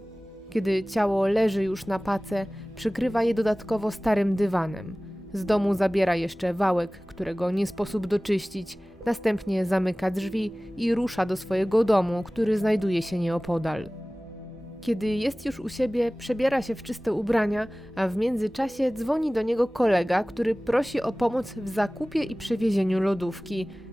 Kiedy ciało leży już na pace, przykrywa je dodatkowo starym dywanem. Z domu zabiera jeszcze wałek, którego nie sposób doczyścić, następnie zamyka drzwi i rusza do swojego domu, który znajduje się nieopodal. Kiedy jest już u siebie, przebiera się w czyste ubrania, a w międzyczasie dzwoni do niego kolega, który prosi o pomoc w zakupie i przewiezieniu lodówki.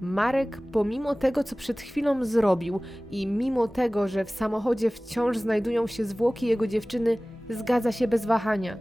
Marek, pomimo tego, co przed chwilą zrobił i mimo tego, że w samochodzie wciąż znajdują się zwłoki jego dziewczyny, zgadza się bez wahania.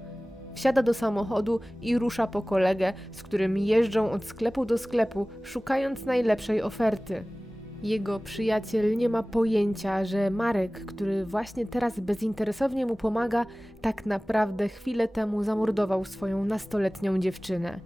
Wsiada do samochodu i rusza po kolegę, z którym jeżdżą od sklepu do sklepu, szukając najlepszej oferty. Jego przyjaciel nie ma pojęcia, że Marek, który właśnie teraz bezinteresownie mu pomaga, tak naprawdę chwilę temu zamordował swoją nastoletnią dziewczynę.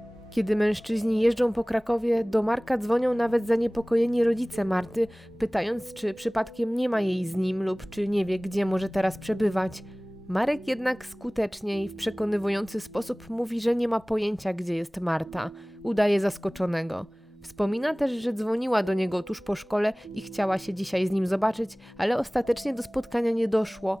Kiedy mężczyźni jeżdżą po Krakowie, do Marka dzwonią nawet zaniepokojeni rodzice Marty, pytając, czy przypadkiem nie ma jej z nim lub czy nie wie, gdzie może teraz przebywać. Marek jednak skutecznie i w przekonywujący sposób mówi, że nie ma pojęcia, gdzie jest Marta. Udaje zaskoczonego. Wspomina też, że dzwoniła do niego tuż po szkole i chciała się dzisiaj z nim zobaczyć, ale ostatecznie do spotkania nie doszło.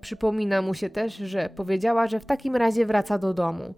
Przypomina mu się też, że powiedziała, że w takim razie wraca do domu.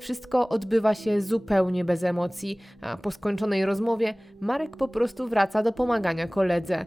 Wszystko odbywa się zupełnie bez emocji, a po skończonej rozmowie Marek po prostu wraca do pomagania koledze.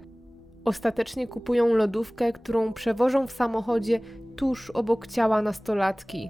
Ostatecznie kupują lodówkę, którą przewożą w samochodzie tuż obok ciała nastolatki.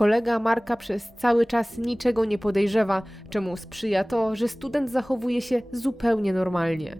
Kolega Marka przez cały czas niczego nie podejrzewa, czemu sprzyja to, że student zachowuje się zupełnie normalnie.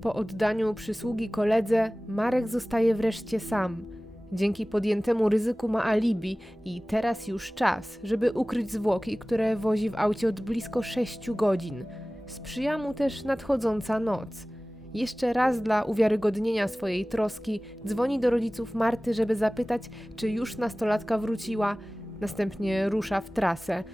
Po oddaniu przysługi koledze, Marek zostaje wreszcie sam. Dzięki podjętemu ryzyku ma alibi i teraz już czas, żeby ukryć zwłoki, które wozi w aucie od blisko 6 godzin. Sprzyja mu też nadchodząca noc. Jeszcze raz dla uwiarygodnienia swojej troski dzwoni do rodziców Marty, żeby zapytać, czy już nastolatka wróciła. Następnie rusza w trasę,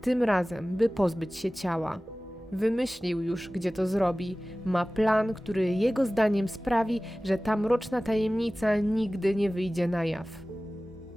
tym razem, by pozbyć się ciała. Wymyślił już, gdzie to zrobi. Ma plan, który jego zdaniem sprawi, że ta mroczna tajemnica nigdy nie wyjdzie na jaw.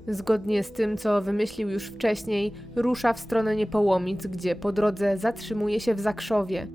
Zgodnie z tym, co wymyślił już wcześniej, rusza w stronę Niepołomic, gdzie po drodze zatrzymuje się w Zakrzowie.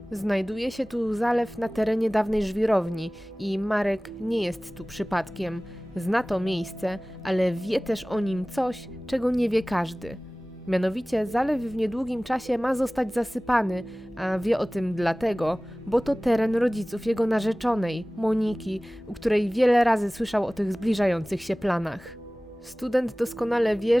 Znajduje się tu zalew na terenie dawnej żwirowni i Marek nie jest tu przypadkiem. Zna to miejsce, ale wie też o nim coś, czego nie wie każdy – Mianowicie zalew w niedługim czasie ma zostać zasypany, a wie o tym dlatego, bo to teren rodziców jego narzeczonej, Moniki, u której wiele razy słyszał o tych zbliżających się planach. Student doskonale wie,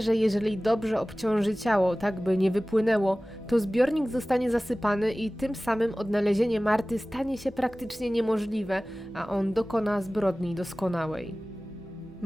że jeżeli dobrze obciąży ciało, tak by nie wypłynęło, to zbiornik zostanie zasypany i tym samym odnalezienie Marty stanie się praktycznie niemożliwe, a on dokona zbrodni doskonałej.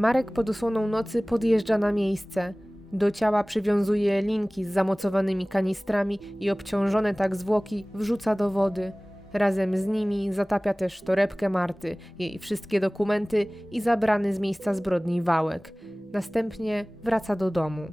Marek pod osłoną nocy podjeżdża na miejsce – do ciała przywiązuje linki z zamocowanymi kanistrami i obciążone tak zwłoki wrzuca do wody. Razem z nimi zatapia też torebkę Marty, jej wszystkie dokumenty i zabrany z miejsca zbrodni wałek. Następnie wraca do domu.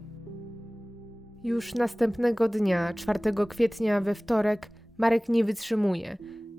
Już następnego dnia, 4 kwietnia we wtorek, Marek nie wytrzymuje.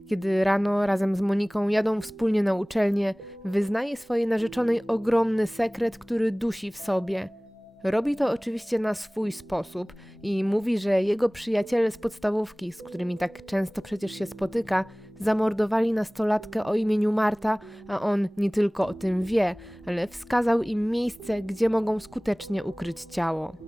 Kiedy rano razem z Moniką jadą wspólnie na uczelnię, wyznaje swojej narzeczonej ogromny sekret, który dusi w sobie – Robi to oczywiście na swój sposób i mówi, że jego przyjaciele z podstawówki, z którymi tak często przecież się spotyka, zamordowali nastolatkę o imieniu Marta, a on nie tylko o tym wie, ale wskazał im miejsce, gdzie mogą skutecznie ukryć ciało.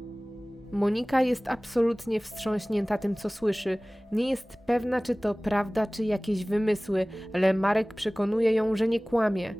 Monika jest absolutnie wstrząśnięta tym, co słyszy. Nie jest pewna, czy to prawda, czy jakieś wymysły, ale Marek przekonuje ją, że nie kłamie.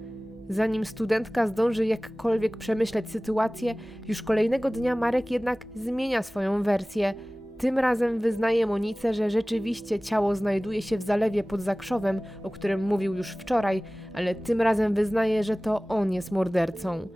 Zanim studentka zdąży jakkolwiek przemyśleć sytuację, już kolejnego dnia Marek jednak zmienia swoją wersję. Tym razem wyznaje Monice, że rzeczywiście ciało znajduje się w zalewie pod Zakrzowem, o którym mówił już wczoraj, ale tym razem wyznaje, że to on jest mordercą.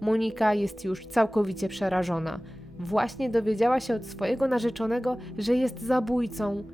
Monika jest już całkowicie przerażona. Właśnie dowiedziała się od swojego narzeczonego, że jest zabójcą.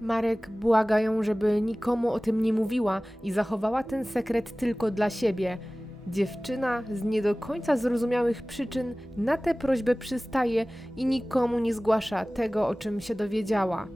Marek błaga ją, żeby nikomu o tym nie mówiła i zachowała ten sekret tylko dla siebie. Dziewczyna z nie do końca zrozumiałych przyczyn na tę prośbę przystaje i nikomu nie zgłasza tego, o czym się dowiedziała.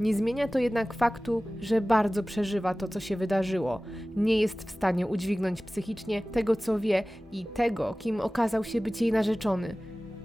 Nie zmienia to jednak faktu, że bardzo przeżywa to, co się wydarzyło. Nie jest w stanie udźwignąć psychicznie tego, co wie i tego, kim okazał się być jej narzeczony.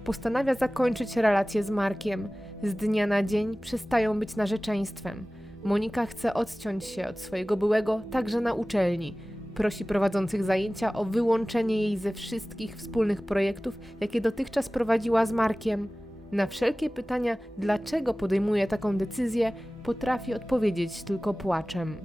Postanawia zakończyć relację z Markiem. Z dnia na dzień przestają być narzeczeństwem. Monika chce odciąć się od swojego byłego także na uczelni. Prosi prowadzących zajęcia o wyłączenie jej ze wszystkich wspólnych projektów, jakie dotychczas prowadziła z Markiem. Na wszelkie pytania, dlaczego podejmuje taką decyzję, potrafi odpowiedzieć tylko płaczem.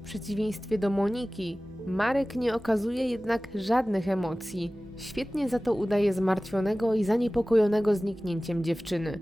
W przeciwieństwie do Moniki, Marek nie okazuje jednak żadnych emocji. Świetnie za to udaje zmartwionego i zaniepokojonego zniknięciem dziewczyny.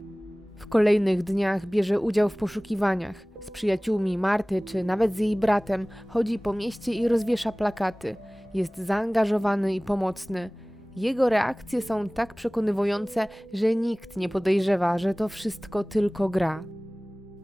W kolejnych dniach bierze udział w poszukiwaniach. Z przyjaciółmi Marty czy nawet z jej bratem chodzi po mieście i rozwiesza plakaty. Jest zaangażowany i pomocny. Jego reakcje są tak przekonywujące, że nikt nie podejrzewa, że to wszystko tylko gra.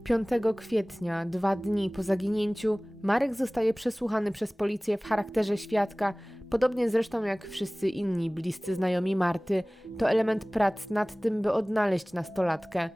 5 kwietnia, dwa dni po zaginięciu, Marek zostaje przesłuchany przez policję w charakterze świadka, podobnie zresztą jak wszyscy inni bliscy znajomi Marty. To element prac nad tym, by odnaleźć nastolatkę.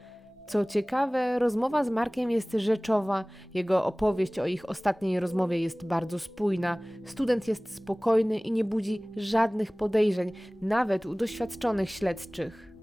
Co ciekawe, rozmowa z Markiem jest rzeczowa, jego opowieść o ich ostatniej rozmowie jest bardzo spójna. Student jest spokojny i nie budzi żadnych podejrzeń, nawet u doświadczonych śledczych.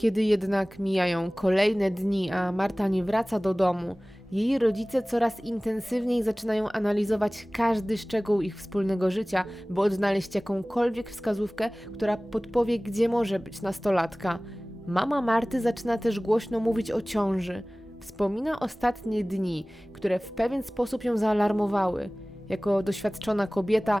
Kiedy jednak mijają kolejne dni, a Marta nie wraca do domu, jej rodzice coraz intensywniej zaczynają analizować każdy szczegół ich wspólnego życia, by odnaleźć jakąkolwiek wskazówkę, która podpowie, gdzie może być nastolatka. Mama Marty zaczyna też głośno mówić o ciąży. Wspomina ostatnie dni, które w pewien sposób ją zaalarmowały. Jako doświadczona kobieta,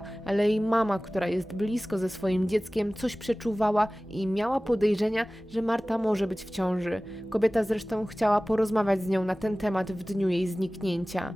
ale jej mama, która jest blisko ze swoim dzieckiem, coś przeczuwała i miała podejrzenia, że Marta może być w ciąży. Kobieta zresztą chciała porozmawiać z nią na ten temat w dniu jej zniknięcia.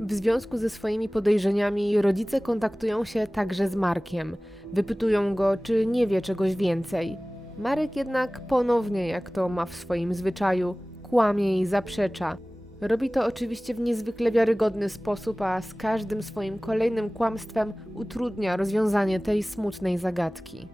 W związku ze swoimi podejrzeniami rodzice kontaktują się także z Markiem. Wypytują go, czy nie wie czegoś więcej. Marek jednak ponownie, jak to ma w swoim zwyczaju, kłamie i zaprzecza. Robi to oczywiście w niezwykle wiarygodny sposób, a z każdym swoim kolejnym kłamstwem utrudnia rozwiązanie tej smutnej zagadki.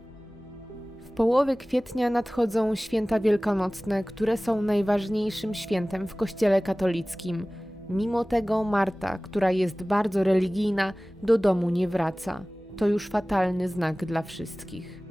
W połowie kwietnia nadchodzą święta wielkanocne, które są najważniejszym świętem w Kościele katolickim. Mimo tego Marta, która jest bardzo religijna, do domu nie wraca. To już fatalny znak dla wszystkich.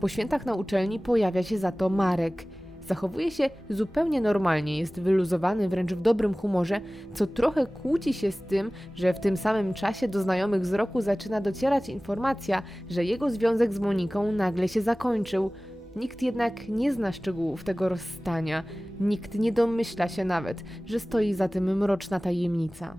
Po świętach na uczelni pojawia się za to Marek. Zachowuje się zupełnie normalnie, jest wyluzowany, wręcz w dobrym humorze, co trochę kłóci się z tym, że w tym samym czasie do znajomych z roku zaczyna docierać informacja, że jego związek z Moniką nagle się zakończył. Nikt jednak nie zna szczegółów tego rozstania, nikt nie domyśla się nawet, że stoi za tym mroczna tajemnica.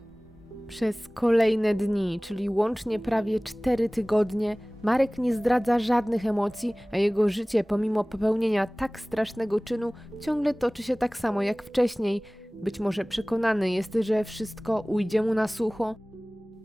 Przez kolejne dni, czyli łącznie prawie cztery tygodnie, Marek nie zdradza żadnych emocji, a jego życie, pomimo popełnienia tak strasznego czynu, ciągle toczy się tak samo jak wcześniej. Być może przekonany jest, że wszystko ujdzie mu na sucho.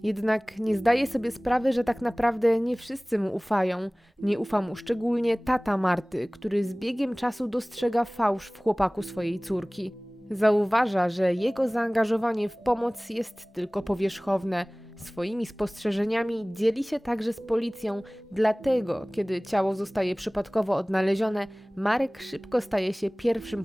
Jednak nie zdaje sobie sprawy, że tak naprawdę nie wszyscy mu ufają. Nie ufa mu szczególnie tata Marty, który z biegiem czasu dostrzega fałsz w chłopaku swojej córki. Zauważa, że jego zaangażowanie w pomoc jest tylko powierzchowne. Swoimi spostrzeżeniami dzieli się także z policją, dlatego, kiedy ciało zostaje przypadkowo odnalezione, Marek szybko staje się pierwszym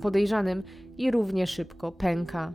podejrzanym i równie szybko pęka.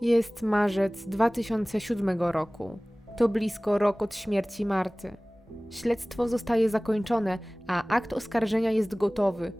Jest marzec 2007 roku. To blisko rok od śmierci Marty. Śledztwo zostaje zakończone, a akt oskarżenia jest gotowy.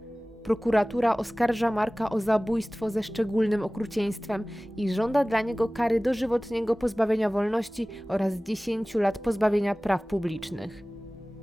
Prokuratura oskarża Marka o zabójstwo ze szczególnym okrucieństwem i żąda dla niego kary dożywotniego pozbawienia wolności oraz 10 lat pozbawienia praw publicznych.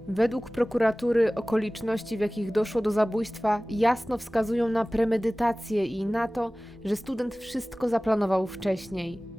Według prokuratury okoliczności, w jakich doszło do zabójstwa, jasno wskazują na premedytację i na to, że student wszystko zaplanował wcześniej.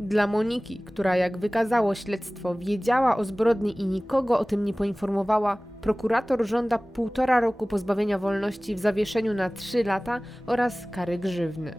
Dla Moniki, która jak wykazało śledztwo wiedziała o zbrodni i nikogo o tym nie poinformowała, prokurator żąda półtora roku pozbawienia wolności w zawieszeniu na trzy lata oraz kary grzywny.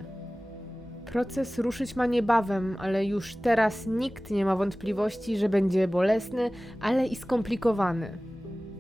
Proces ruszyć ma niebawem, ale już teraz nikt nie ma wątpliwości, że będzie bolesny, ale i skomplikowany.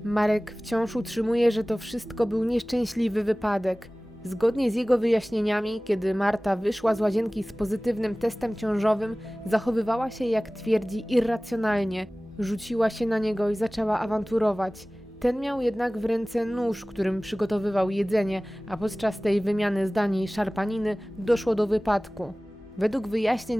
Marek wciąż utrzymuje, że to wszystko był nieszczęśliwy wypadek – Zgodnie z jego wyjaśnieniami, kiedy Marta wyszła z łazienki z pozytywnym testem ciążowym, zachowywała się, jak twierdzi, irracjonalnie. Rzuciła się na niego i zaczęła awanturować. Ten miał jednak w ręce nóż, którym przygotowywał jedzenie, a podczas tej wymiany zdań i szarpaniny doszło do wypadku. Według wyjaśnień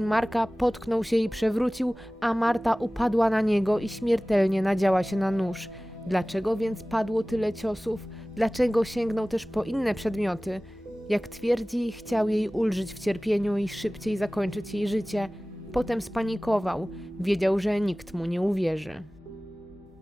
Marka potknął się i przewrócił, a Marta upadła na niego i śmiertelnie nadziała się na nóż. Dlaczego więc padło tyle ciosów? Dlaczego sięgnął też po inne przedmioty? Jak twierdzi, chciał jej ulżyć w cierpieniu i szybciej zakończyć jej życie. Potem spanikował, wiedział, że nikt mu nie uwierzy.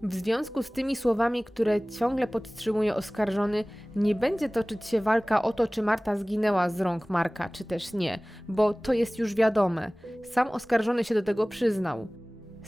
W związku z tymi słowami, które ciągle podtrzymuje oskarżony, nie będzie toczyć się walka o to, czy Marta zginęła z rąk Marka, czy też nie, bo to jest już wiadome. Sam oskarżony się do tego przyznał.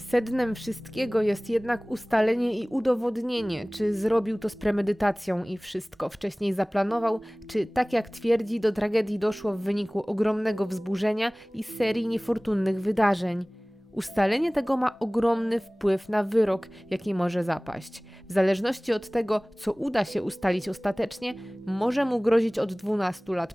Sednem wszystkiego jest jednak ustalenie i udowodnienie, czy zrobił to z premedytacją i wszystko wcześniej zaplanował, czy tak jak twierdzi, do tragedii doszło w wyniku ogromnego wzburzenia i serii niefortunnych wydarzeń. Ustalenie tego ma ogromny wpływ na wyrok, jaki może zapaść. W zależności od tego, co uda się ustalić ostatecznie, może mu grozić od 12 lat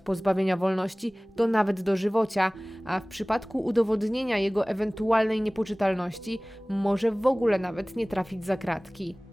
pozbawienia wolności do nawet dożywocia, a w przypadku udowodnienia jego ewentualnej niepoczytalności może w ogóle nawet nie trafić za kratki.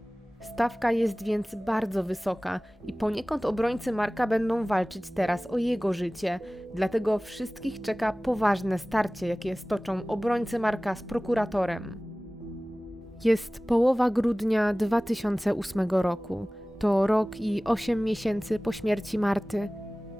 Stawka jest więc bardzo wysoka i poniekąd obrońcy Marka będą walczyć teraz o jego życie. Dlatego wszystkich czeka poważne starcie, jakie stoczą obrońcy Marka z prokuratorem. Jest połowa grudnia 2008 roku. To rok i 8 miesięcy po śmierci Marty.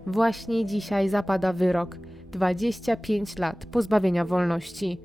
Właśnie dzisiaj zapada wyrok 25 lat pozbawienia wolności.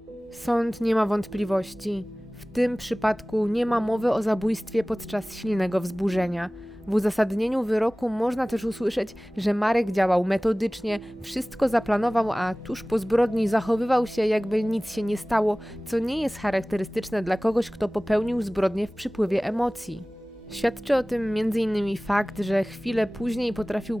Sąd nie ma wątpliwości. W tym przypadku nie ma mowy o zabójstwie podczas silnego wzburzenia. W uzasadnieniu wyroku można też usłyszeć, że Marek działał metodycznie, wszystko zaplanował, a tuż po zbrodni zachowywał się, jakby nic się nie stało, co nie jest charakterystyczne dla kogoś, kto popełnił zbrodnię w przypływie emocji. Świadczy o tym m.in. fakt, że chwilę później potrafił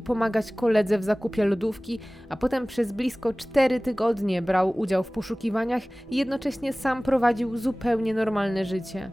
pomagać koledze w zakupie lodówki, a potem przez blisko 4 tygodnie brał udział w poszukiwaniach i jednocześnie sam prowadził zupełnie normalne życie.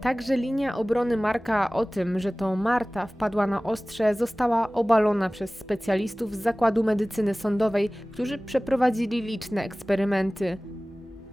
Także linia obrony Marka o tym, że to Marta wpadła na ostrze, została obalona przez specjalistów z Zakładu Medycyny Sądowej, którzy przeprowadzili liczne eksperymenty.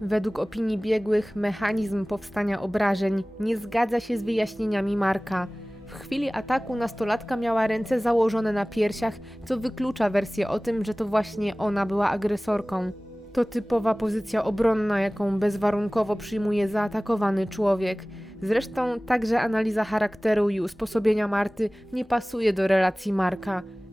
Według opinii biegłych, mechanizm powstania obrażeń nie zgadza się z wyjaśnieniami Marka. W chwili ataku nastolatka miała ręce założone na piersiach, co wyklucza wersję o tym, że to właśnie ona była agresorką. To typowa pozycja obronna, jaką bezwarunkowo przyjmuje zaatakowany człowiek. Zresztą także analiza charakteru i usposobienia Marty nie pasuje do relacji Marka.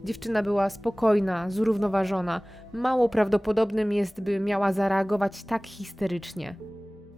Dziewczyna była spokojna, zrównoważona. Mało prawdopodobnym jest, by miała zareagować tak histerycznie.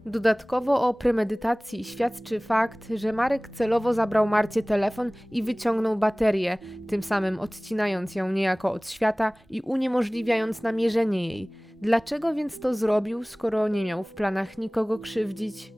Dodatkowo o premedytacji świadczy fakt, że Marek celowo zabrał Marcie telefon i wyciągnął baterię, tym samym odcinając ją niejako od świata i uniemożliwiając namierzenie jej. Dlaczego więc to zrobił, skoro nie miał w planach nikogo krzywdzić?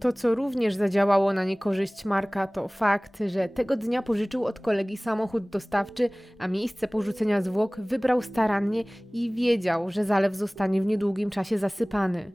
To, co również zadziałało na niekorzyść Marka, to fakt, że tego dnia pożyczył od kolegi samochód dostawczy, a miejsce porzucenia zwłok wybrał starannie i wiedział, że zalew zostanie w niedługim czasie zasypany.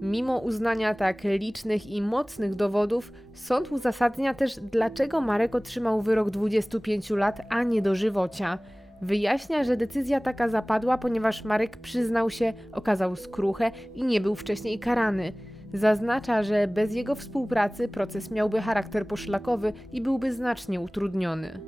Mimo uznania tak licznych i mocnych dowodów, sąd uzasadnia też, dlaczego Marek otrzymał wyrok 25 lat, a nie dożywocia. Wyjaśnia, że decyzja taka zapadła, ponieważ Marek przyznał się, okazał skruchę i nie był wcześniej karany. Zaznacza, że bez jego współpracy proces miałby charakter poszlakowy i byłby znacznie utrudniony.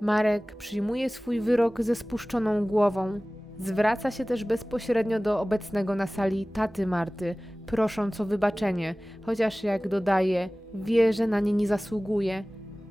Marek przyjmuje swój wyrok ze spuszczoną głową. Zwraca się też bezpośrednio do obecnego na sali taty Marty, prosząc o wybaczenie, chociaż jak dodaje, wie, że na nie nie zasługuje.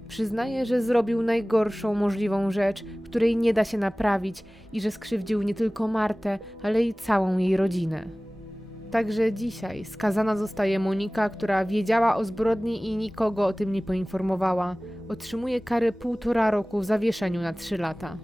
Przyznaje, że zrobił najgorszą możliwą rzecz, której nie da się naprawić i że skrzywdził nie tylko Martę, ale i całą jej rodzinę. Także dzisiaj skazana zostaje Monika, która wiedziała o zbrodni i nikogo o tym nie poinformowała. Otrzymuje karę półtora roku w zawieszeniu na trzy lata.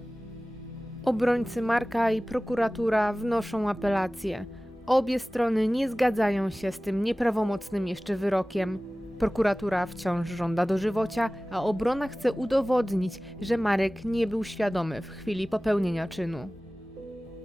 Obrońcy Marka i prokuratura wnoszą apelację. Obie strony nie zgadzają się z tym nieprawomocnym jeszcze wyrokiem. Prokuratura wciąż żąda dożywocia, a obrona chce udowodnić, że Marek nie był świadomy w chwili popełnienia czynu.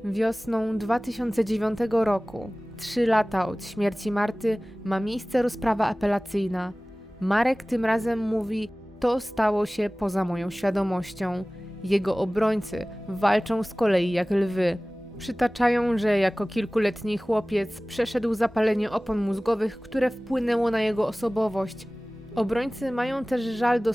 Wiosną 2009 roku trzy lata od śmierci Marty ma miejsce rozprawa apelacyjna. Marek tym razem mówi: To stało się poza moją świadomością. Jego obrońcy walczą z kolei jak lwy. Przytaczają, że jako kilkuletni chłopiec przeszedł zapalenie opon mózgowych, które wpłynęło na jego osobowość. Obrońcy mają też żal do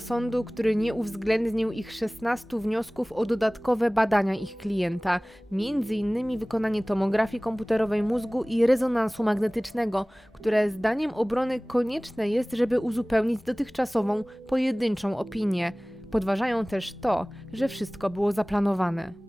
sądu, który nie uwzględnił ich 16 wniosków o dodatkowe badania ich klienta, m.in. wykonanie tomografii komputerowej mózgu i rezonansu magnetycznego, które zdaniem obrony konieczne jest, żeby uzupełnić dotychczasową pojedynczą opinię. Podważają też to, że wszystko było zaplanowane.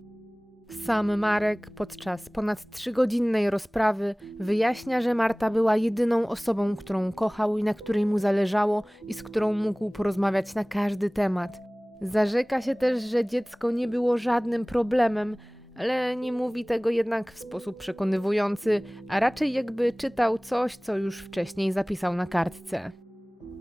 Sam Marek podczas ponad trzygodzinnej rozprawy wyjaśnia, że Marta była jedyną osobą, którą kochał i na której mu zależało i z którą mógł porozmawiać na każdy temat. Zarzeka się też, że dziecko nie było żadnym problemem, ale nie mówi tego jednak w sposób przekonywujący, a raczej jakby czytał coś, co już wcześniej zapisał na kartce.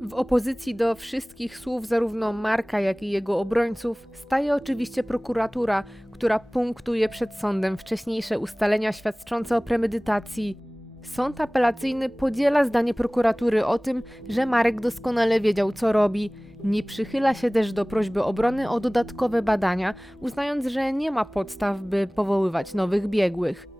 W opozycji do wszystkich słów zarówno Marka, jak i jego obrońców staje oczywiście prokuratura, która punktuje przed sądem wcześniejsze ustalenia świadczące o premedytacji. Sąd apelacyjny podziela zdanie prokuratury o tym, że Marek doskonale wiedział, co robi. Nie przychyla się też do prośby obrony o dodatkowe badania, uznając, że nie ma podstaw, by powoływać nowych biegłych.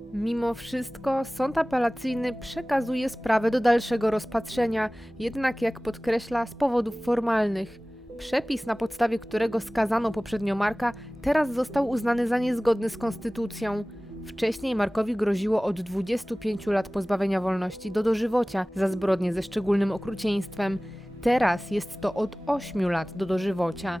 Mimo wszystko sąd apelacyjny przekazuje sprawę do dalszego rozpatrzenia, jednak jak podkreśla, z powodów formalnych. Przepis, na podstawie którego skazano poprzednio Marka, teraz został uznany za niezgodny z konstytucją. Wcześniej Markowi groziło od 25 lat pozbawienia wolności do dożywocia za zbrodnie ze szczególnym okrucieństwem. Teraz jest to od 8 lat do dożywocia.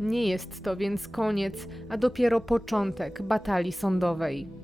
Nie jest to więc koniec, a dopiero początek batalii sądowej.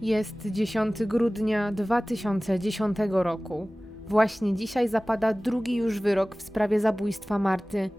Jest 10 grudnia 2010 roku. Właśnie dzisiaj zapada drugi już wyrok w sprawie zabójstwa Marty.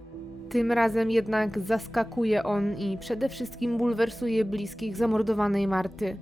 Tym razem jednak zaskakuje on i przede wszystkim bulwersuje bliskich zamordowanej Marty.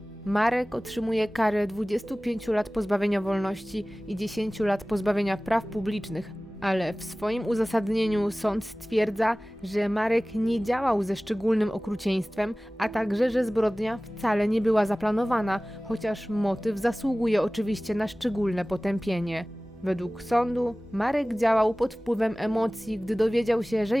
Marek otrzymuje karę 25 lat pozbawienia wolności i 10 lat pozbawienia praw publicznych, ale w swoim uzasadnieniu sąd stwierdza, że Marek nie działał ze szczególnym okrucieństwem, a także, że zbrodnia wcale nie była zaplanowana, chociaż motyw zasługuje oczywiście na szczególne potępienie. Według sądu Marek działał pod wpływem emocji, gdy dowiedział się, że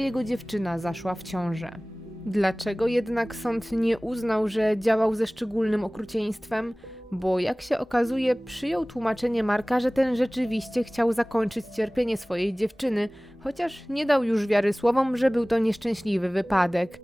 jego dziewczyna zaszła w ciążę. Dlaczego jednak sąd nie uznał, że działał ze szczególnym okrucieństwem? Bo jak się okazuje, przyjął tłumaczenie Marka, że ten rzeczywiście chciał zakończyć cierpienie swojej dziewczyny, chociaż nie dał już wiary słowom, że był to nieszczęśliwy wypadek.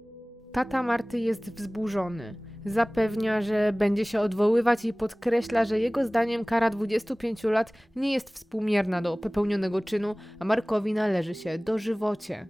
Tata Marty jest wzburzony. Zapewnia, że będzie się odwoływać i podkreśla, że jego zdaniem kara 25 lat nie jest współmierna do popełnionego czynu, a Markowi należy się dożywocie.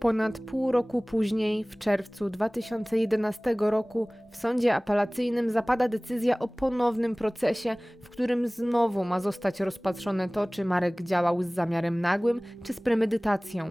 Ponad pół roku później, w czerwcu 2011 roku, w sądzie apelacyjnym zapada decyzja o ponownym procesie, w którym znowu ma zostać rozpatrzone to, czy Marek działał z zamiarem nagłym, czy z premedytacją.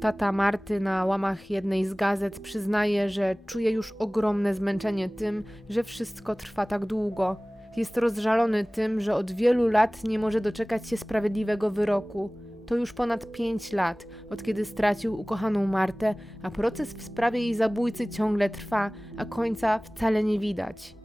Tata Marty na łamach jednej z gazet przyznaje, że czuje już ogromne zmęczenie tym, że wszystko trwa tak długo. Jest rozżalony tym, że od wielu lat nie może doczekać się sprawiedliwego wyroku. To już ponad 5 lat, od kiedy stracił ukochaną Martę, a proces w sprawie jej zabójcy ciągle trwa, a końca wcale nie widać.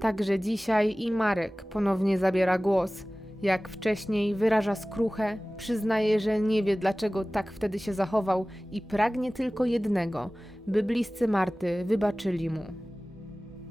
Także dzisiaj i Marek ponownie zabiera głos. Jak wcześniej wyraża skruchę, przyznaje, że nie wie dlaczego tak wtedy się zachował i pragnie tylko jednego, by bliscy Marty wybaczyli mu.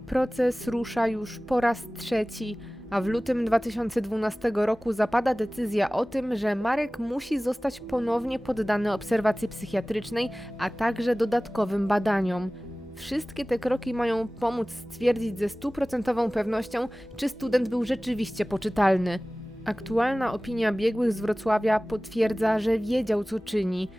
Proces rusza już po raz trzeci, a w lutym 2012 roku zapada decyzja o tym, że Marek musi zostać ponownie poddany obserwacji psychiatrycznej, a także dodatkowym badaniom. Wszystkie te kroki mają pomóc stwierdzić ze stuprocentową pewnością, czy student był rzeczywiście poczytalny. Aktualna opinia biegłych z Wrocławia potwierdza, że wiedział co czyni.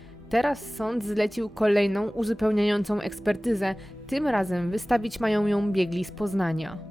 Teraz sąd zlecił kolejną uzupełniającą ekspertyzę. Tym razem wystawić mają ją biegli z Poznania.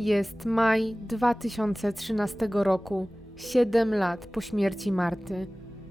Jest maj 2013 roku, 7 lat po śmierci Marty.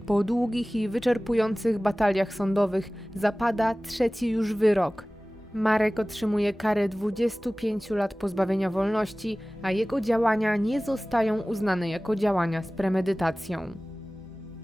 Po długich i wyczerpujących bataliach sądowych zapada trzeci już wyrok. Marek otrzymuje karę 25 lat pozbawienia wolności, a jego działania nie zostają uznane jako działania z premedytacją.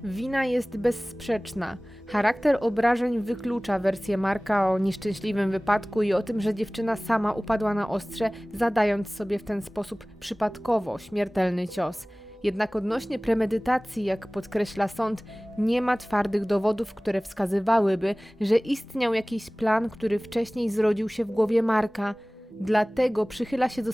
Wina jest bezsprzeczna. Charakter obrażeń wyklucza wersję Marka o nieszczęśliwym wypadku i o tym, że dziewczyna sama upadła na ostrze, zadając sobie w ten sposób przypadkowo śmiertelny cios. Jednak odnośnie premedytacji, jak podkreśla sąd, nie ma twardych dowodów, które wskazywałyby, że istniał jakiś plan, który wcześniej zrodził się w głowie Marka. Dlatego przychyla się do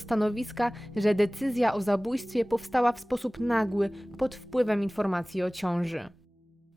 stanowiska, że decyzja o zabójstwie powstała w sposób nagły, pod wpływem informacji o ciąży.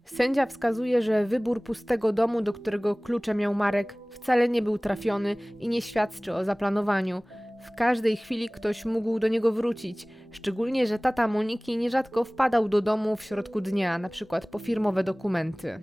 Sędzia wskazuje, że wybór pustego domu, do którego klucze miał Marek, wcale nie był trafiony i nie świadczy o zaplanowaniu. W każdej chwili ktoś mógł do niego wrócić, szczególnie, że tata Moniki nierzadko wpadał do domu w środku dnia, przykład po firmowe dokumenty.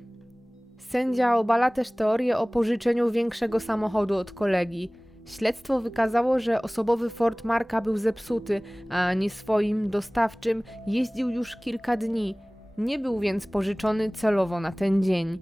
Sędzia obala też teorię o pożyczeniu większego samochodu od kolegi. Śledztwo wykazało, że osobowy Ford Marka był zepsuty, a nie swoim dostawczym jeździł już kilka dni. Nie był więc pożyczony celowo na ten dzień.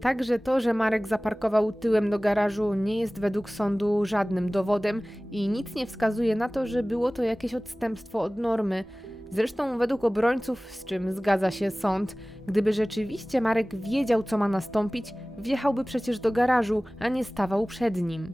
Także to, że Marek zaparkował tyłem do garażu, nie jest według sądu żadnym dowodem i nic nie wskazuje na to, że było to jakieś odstępstwo od normy. Zresztą, według obrońców, z czym zgadza się sąd, gdyby rzeczywiście Marek wiedział, co ma nastąpić, wjechałby przecież do garażu, a nie stawał przed nim.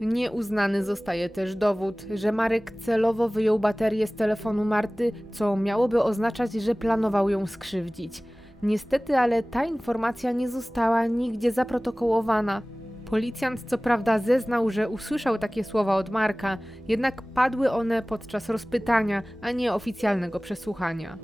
Nieuznany zostaje też dowód, że Marek celowo wyjął baterię z telefonu Marty, co miałoby oznaczać, że planował ją skrzywdzić. Niestety, ale ta informacja nie została nigdzie zaprotokołowana. Policjant co prawda zeznał, że usłyszał takie słowa od Marka, jednak padły one podczas rozpytania, a nie oficjalnego przesłuchania.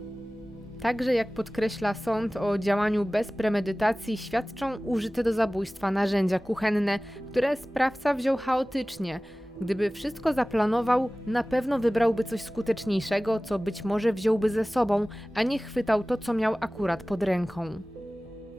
Także, jak podkreśla sąd, o działaniu bez premedytacji świadczą użyte do zabójstwa narzędzia kuchenne, które sprawca wziął chaotycznie. Gdyby wszystko zaplanował, na pewno wybrałby coś skuteczniejszego, co być może wziąłby ze sobą, a nie chwytał to, co miał akurat pod ręką.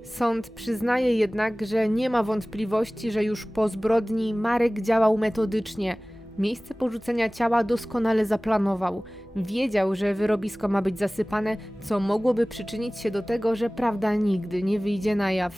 Sąd przyznaje jednak, że nie ma wątpliwości, że już po zbrodni Marek działał metodycznie. Miejsce porzucenia ciała doskonale zaplanował. Wiedział, że wyrobisko ma być zasypane, co mogłoby przyczynić się do tego, że prawda nigdy nie wyjdzie na jaw.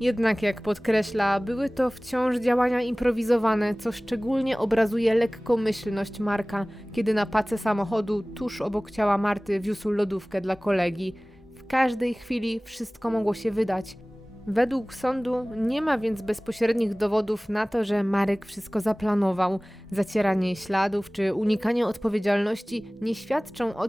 Jednak, jak podkreśla, były to wciąż działania improwizowane, co szczególnie obrazuje lekkomyślność Marka, kiedy na pace samochodu tuż obok ciała Marty wiózł lodówkę dla kolegi. W każdej chwili wszystko mogło się wydać. Według sądu nie ma więc bezpośrednich dowodów na to, że Marek wszystko zaplanował. Zacieranie śladów czy unikanie odpowiedzialności nie świadczą o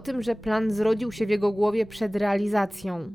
tym, że plan zrodził się w jego głowie przed realizacją.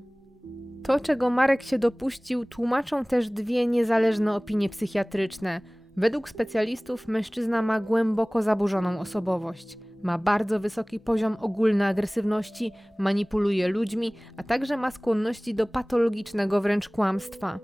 To, czego Marek się dopuścił, tłumaczą też dwie niezależne opinie psychiatryczne. Według specjalistów mężczyzna ma głęboko zaburzoną osobowość. Ma bardzo wysoki poziom ogólnej agresywności, manipuluje ludźmi, a także ma skłonności do patologicznego wręcz kłamstwa.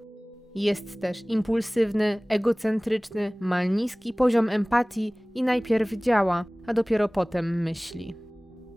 Jest też impulsywny, egocentryczny, ma niski poziom empatii i najpierw działa, a dopiero potem myśli.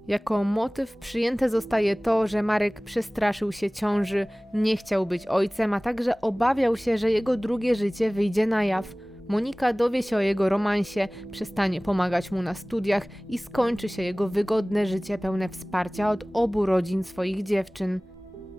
Jako motyw przyjęte zostaje to, że Marek przestraszył się ciąży, nie chciał być ojcem, a także obawiał się, że jego drugie życie wyjdzie na jaw. Monika dowie się o jego romansie, przestanie pomagać mu na studiach i skończy się jego wygodne życie pełne wsparcia od obu rodzin swoich dziewczyn.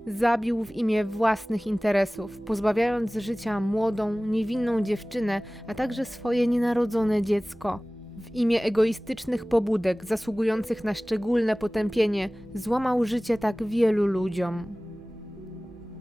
Zabił w imię własnych interesów, pozbawiając życia młodą, niewinną dziewczynę, a także swoje nienarodzone dziecko. W imię egoistycznych pobudek zasługujących na szczególne potępienie złamał życie tak wielu ludziom.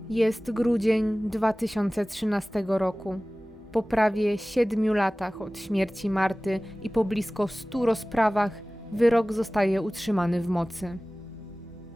Jest grudzień 2013 roku. Po prawie siedmiu latach od śmierci Marty i po blisko stu rozprawach wyrok zostaje utrzymany w mocy.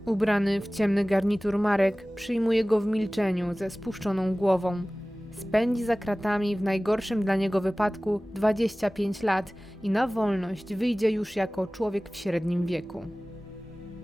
Ubrany w ciemny garnitur Marek przyjmuje go w milczeniu ze spuszczoną głową. Spędzi za kratami w najgorszym dla niego wypadku 25 lat i na wolność wyjdzie już jako człowiek w średnim wieku.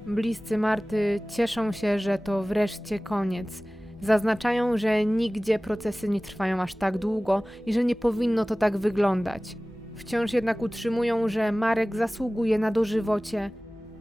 Bliscy Marty cieszą się, że to wreszcie koniec – Zaznaczają, że nigdzie procesy nie trwają aż tak długo i że nie powinno to tak wyglądać. Wciąż jednak utrzymują, że Marek zasługuje na dożywocie.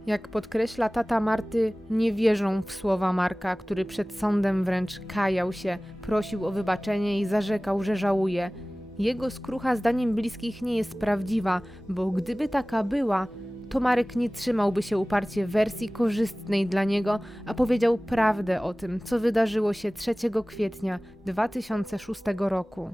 Jak podkreśla tata Marty, nie wierzą w słowa Marka, który przed sądem wręcz kajał się, prosił o wybaczenie i zarzekał, że żałuje. Jego skrucha zdaniem bliskich nie jest prawdziwa, bo gdyby taka była, to Marek nie trzymałby się uparcie wersji korzystnej dla niego, a powiedział prawdę o tym, co wydarzyło się 3 kwietnia 2006 roku.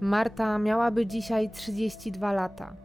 Marta miałaby dzisiaj 32 lata.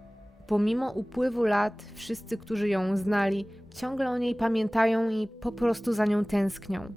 Pomimo upływu lat, wszyscy, którzy ją znali, ciągle o niej pamiętają i po prostu za nią tęsknią.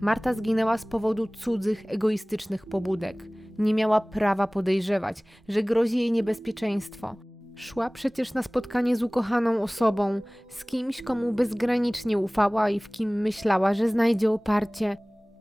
Marta zginęła z powodu cudzych, egoistycznych pobudek. Nie miała prawa podejrzewać, że grozi jej niebezpieczeństwo, Szła przecież na spotkanie z ukochaną osobą, z kimś, komu bezgranicznie ufała i w kim myślała, że znajdzie oparcie.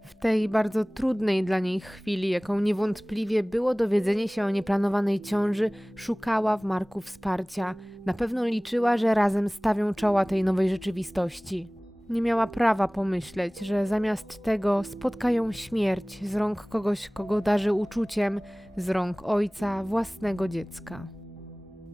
W tej bardzo trudnej dla niej chwili, jaką niewątpliwie było dowiedzenie się o nieplanowanej ciąży, szukała w Marku wsparcia. Na pewno liczyła, że razem stawią czoła tej nowej rzeczywistości. Nie miała prawa pomyśleć, że zamiast tego spotkają śmierć z rąk kogoś, kogo darzy uczuciem, z rąk ojca własnego dziecka.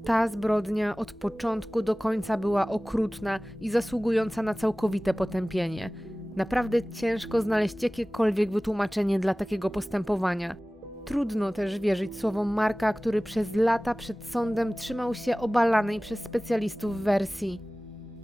Ta zbrodnia od początku do końca była okrutna i zasługująca na całkowite potępienie. Naprawdę ciężko znaleźć jakiekolwiek wytłumaczenie dla takiego postępowania. Trudno też wierzyć słowom Marka, który przez lata przed sądem trzymał się obalanej przez specjalistów wersji.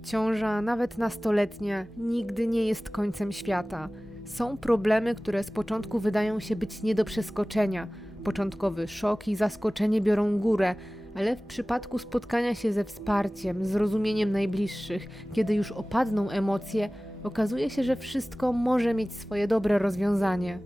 Ciąża, nawet nastoletnia, nigdy nie jest końcem świata. Są problemy, które z początku wydają się być nie do przeskoczenia. Początkowy szok i zaskoczenie biorą górę, ale w przypadku spotkania się ze wsparciem, zrozumieniem najbliższych, kiedy już opadną emocje, okazuje się, że wszystko może mieć swoje dobre rozwiązanie.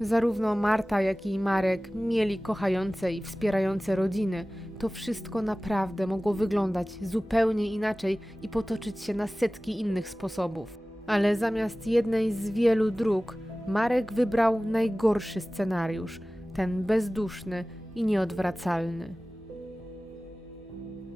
Zarówno Marta, jak i Marek mieli kochające i wspierające rodziny. To wszystko naprawdę mogło wyglądać zupełnie inaczej i potoczyć się na setki innych sposobów. Ale zamiast jednej z wielu dróg, Marek wybrał najgorszy scenariusz ten bezduszny i nieodwracalny.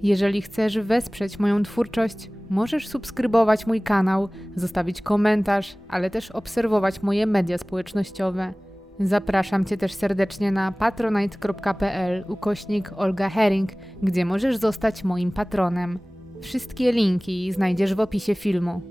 Jeżeli chcesz wesprzeć moją twórczość, możesz subskrybować mój kanał, zostawić komentarz, ale też obserwować moje media społecznościowe. Zapraszam Cię też serdecznie na patronite.pl ukośnik Olga Herring, gdzie możesz zostać moim patronem. Wszystkie linki znajdziesz w opisie filmu.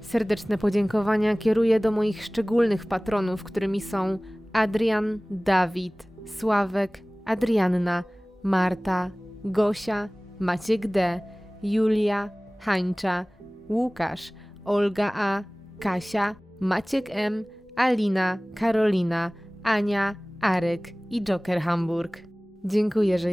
Serdeczne podziękowania kieruję do moich szczególnych patronów, którymi są Adrian, Dawid, Sławek, Adrianna, Marta, Gosia, Maciek D, Julia, Hańcza, Łukasz, Olga A, Kasia, Maciek M, Alina, Karolina, Ania, Arek i Joker Hamburg. Dziękuję, że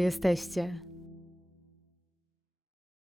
jesteście.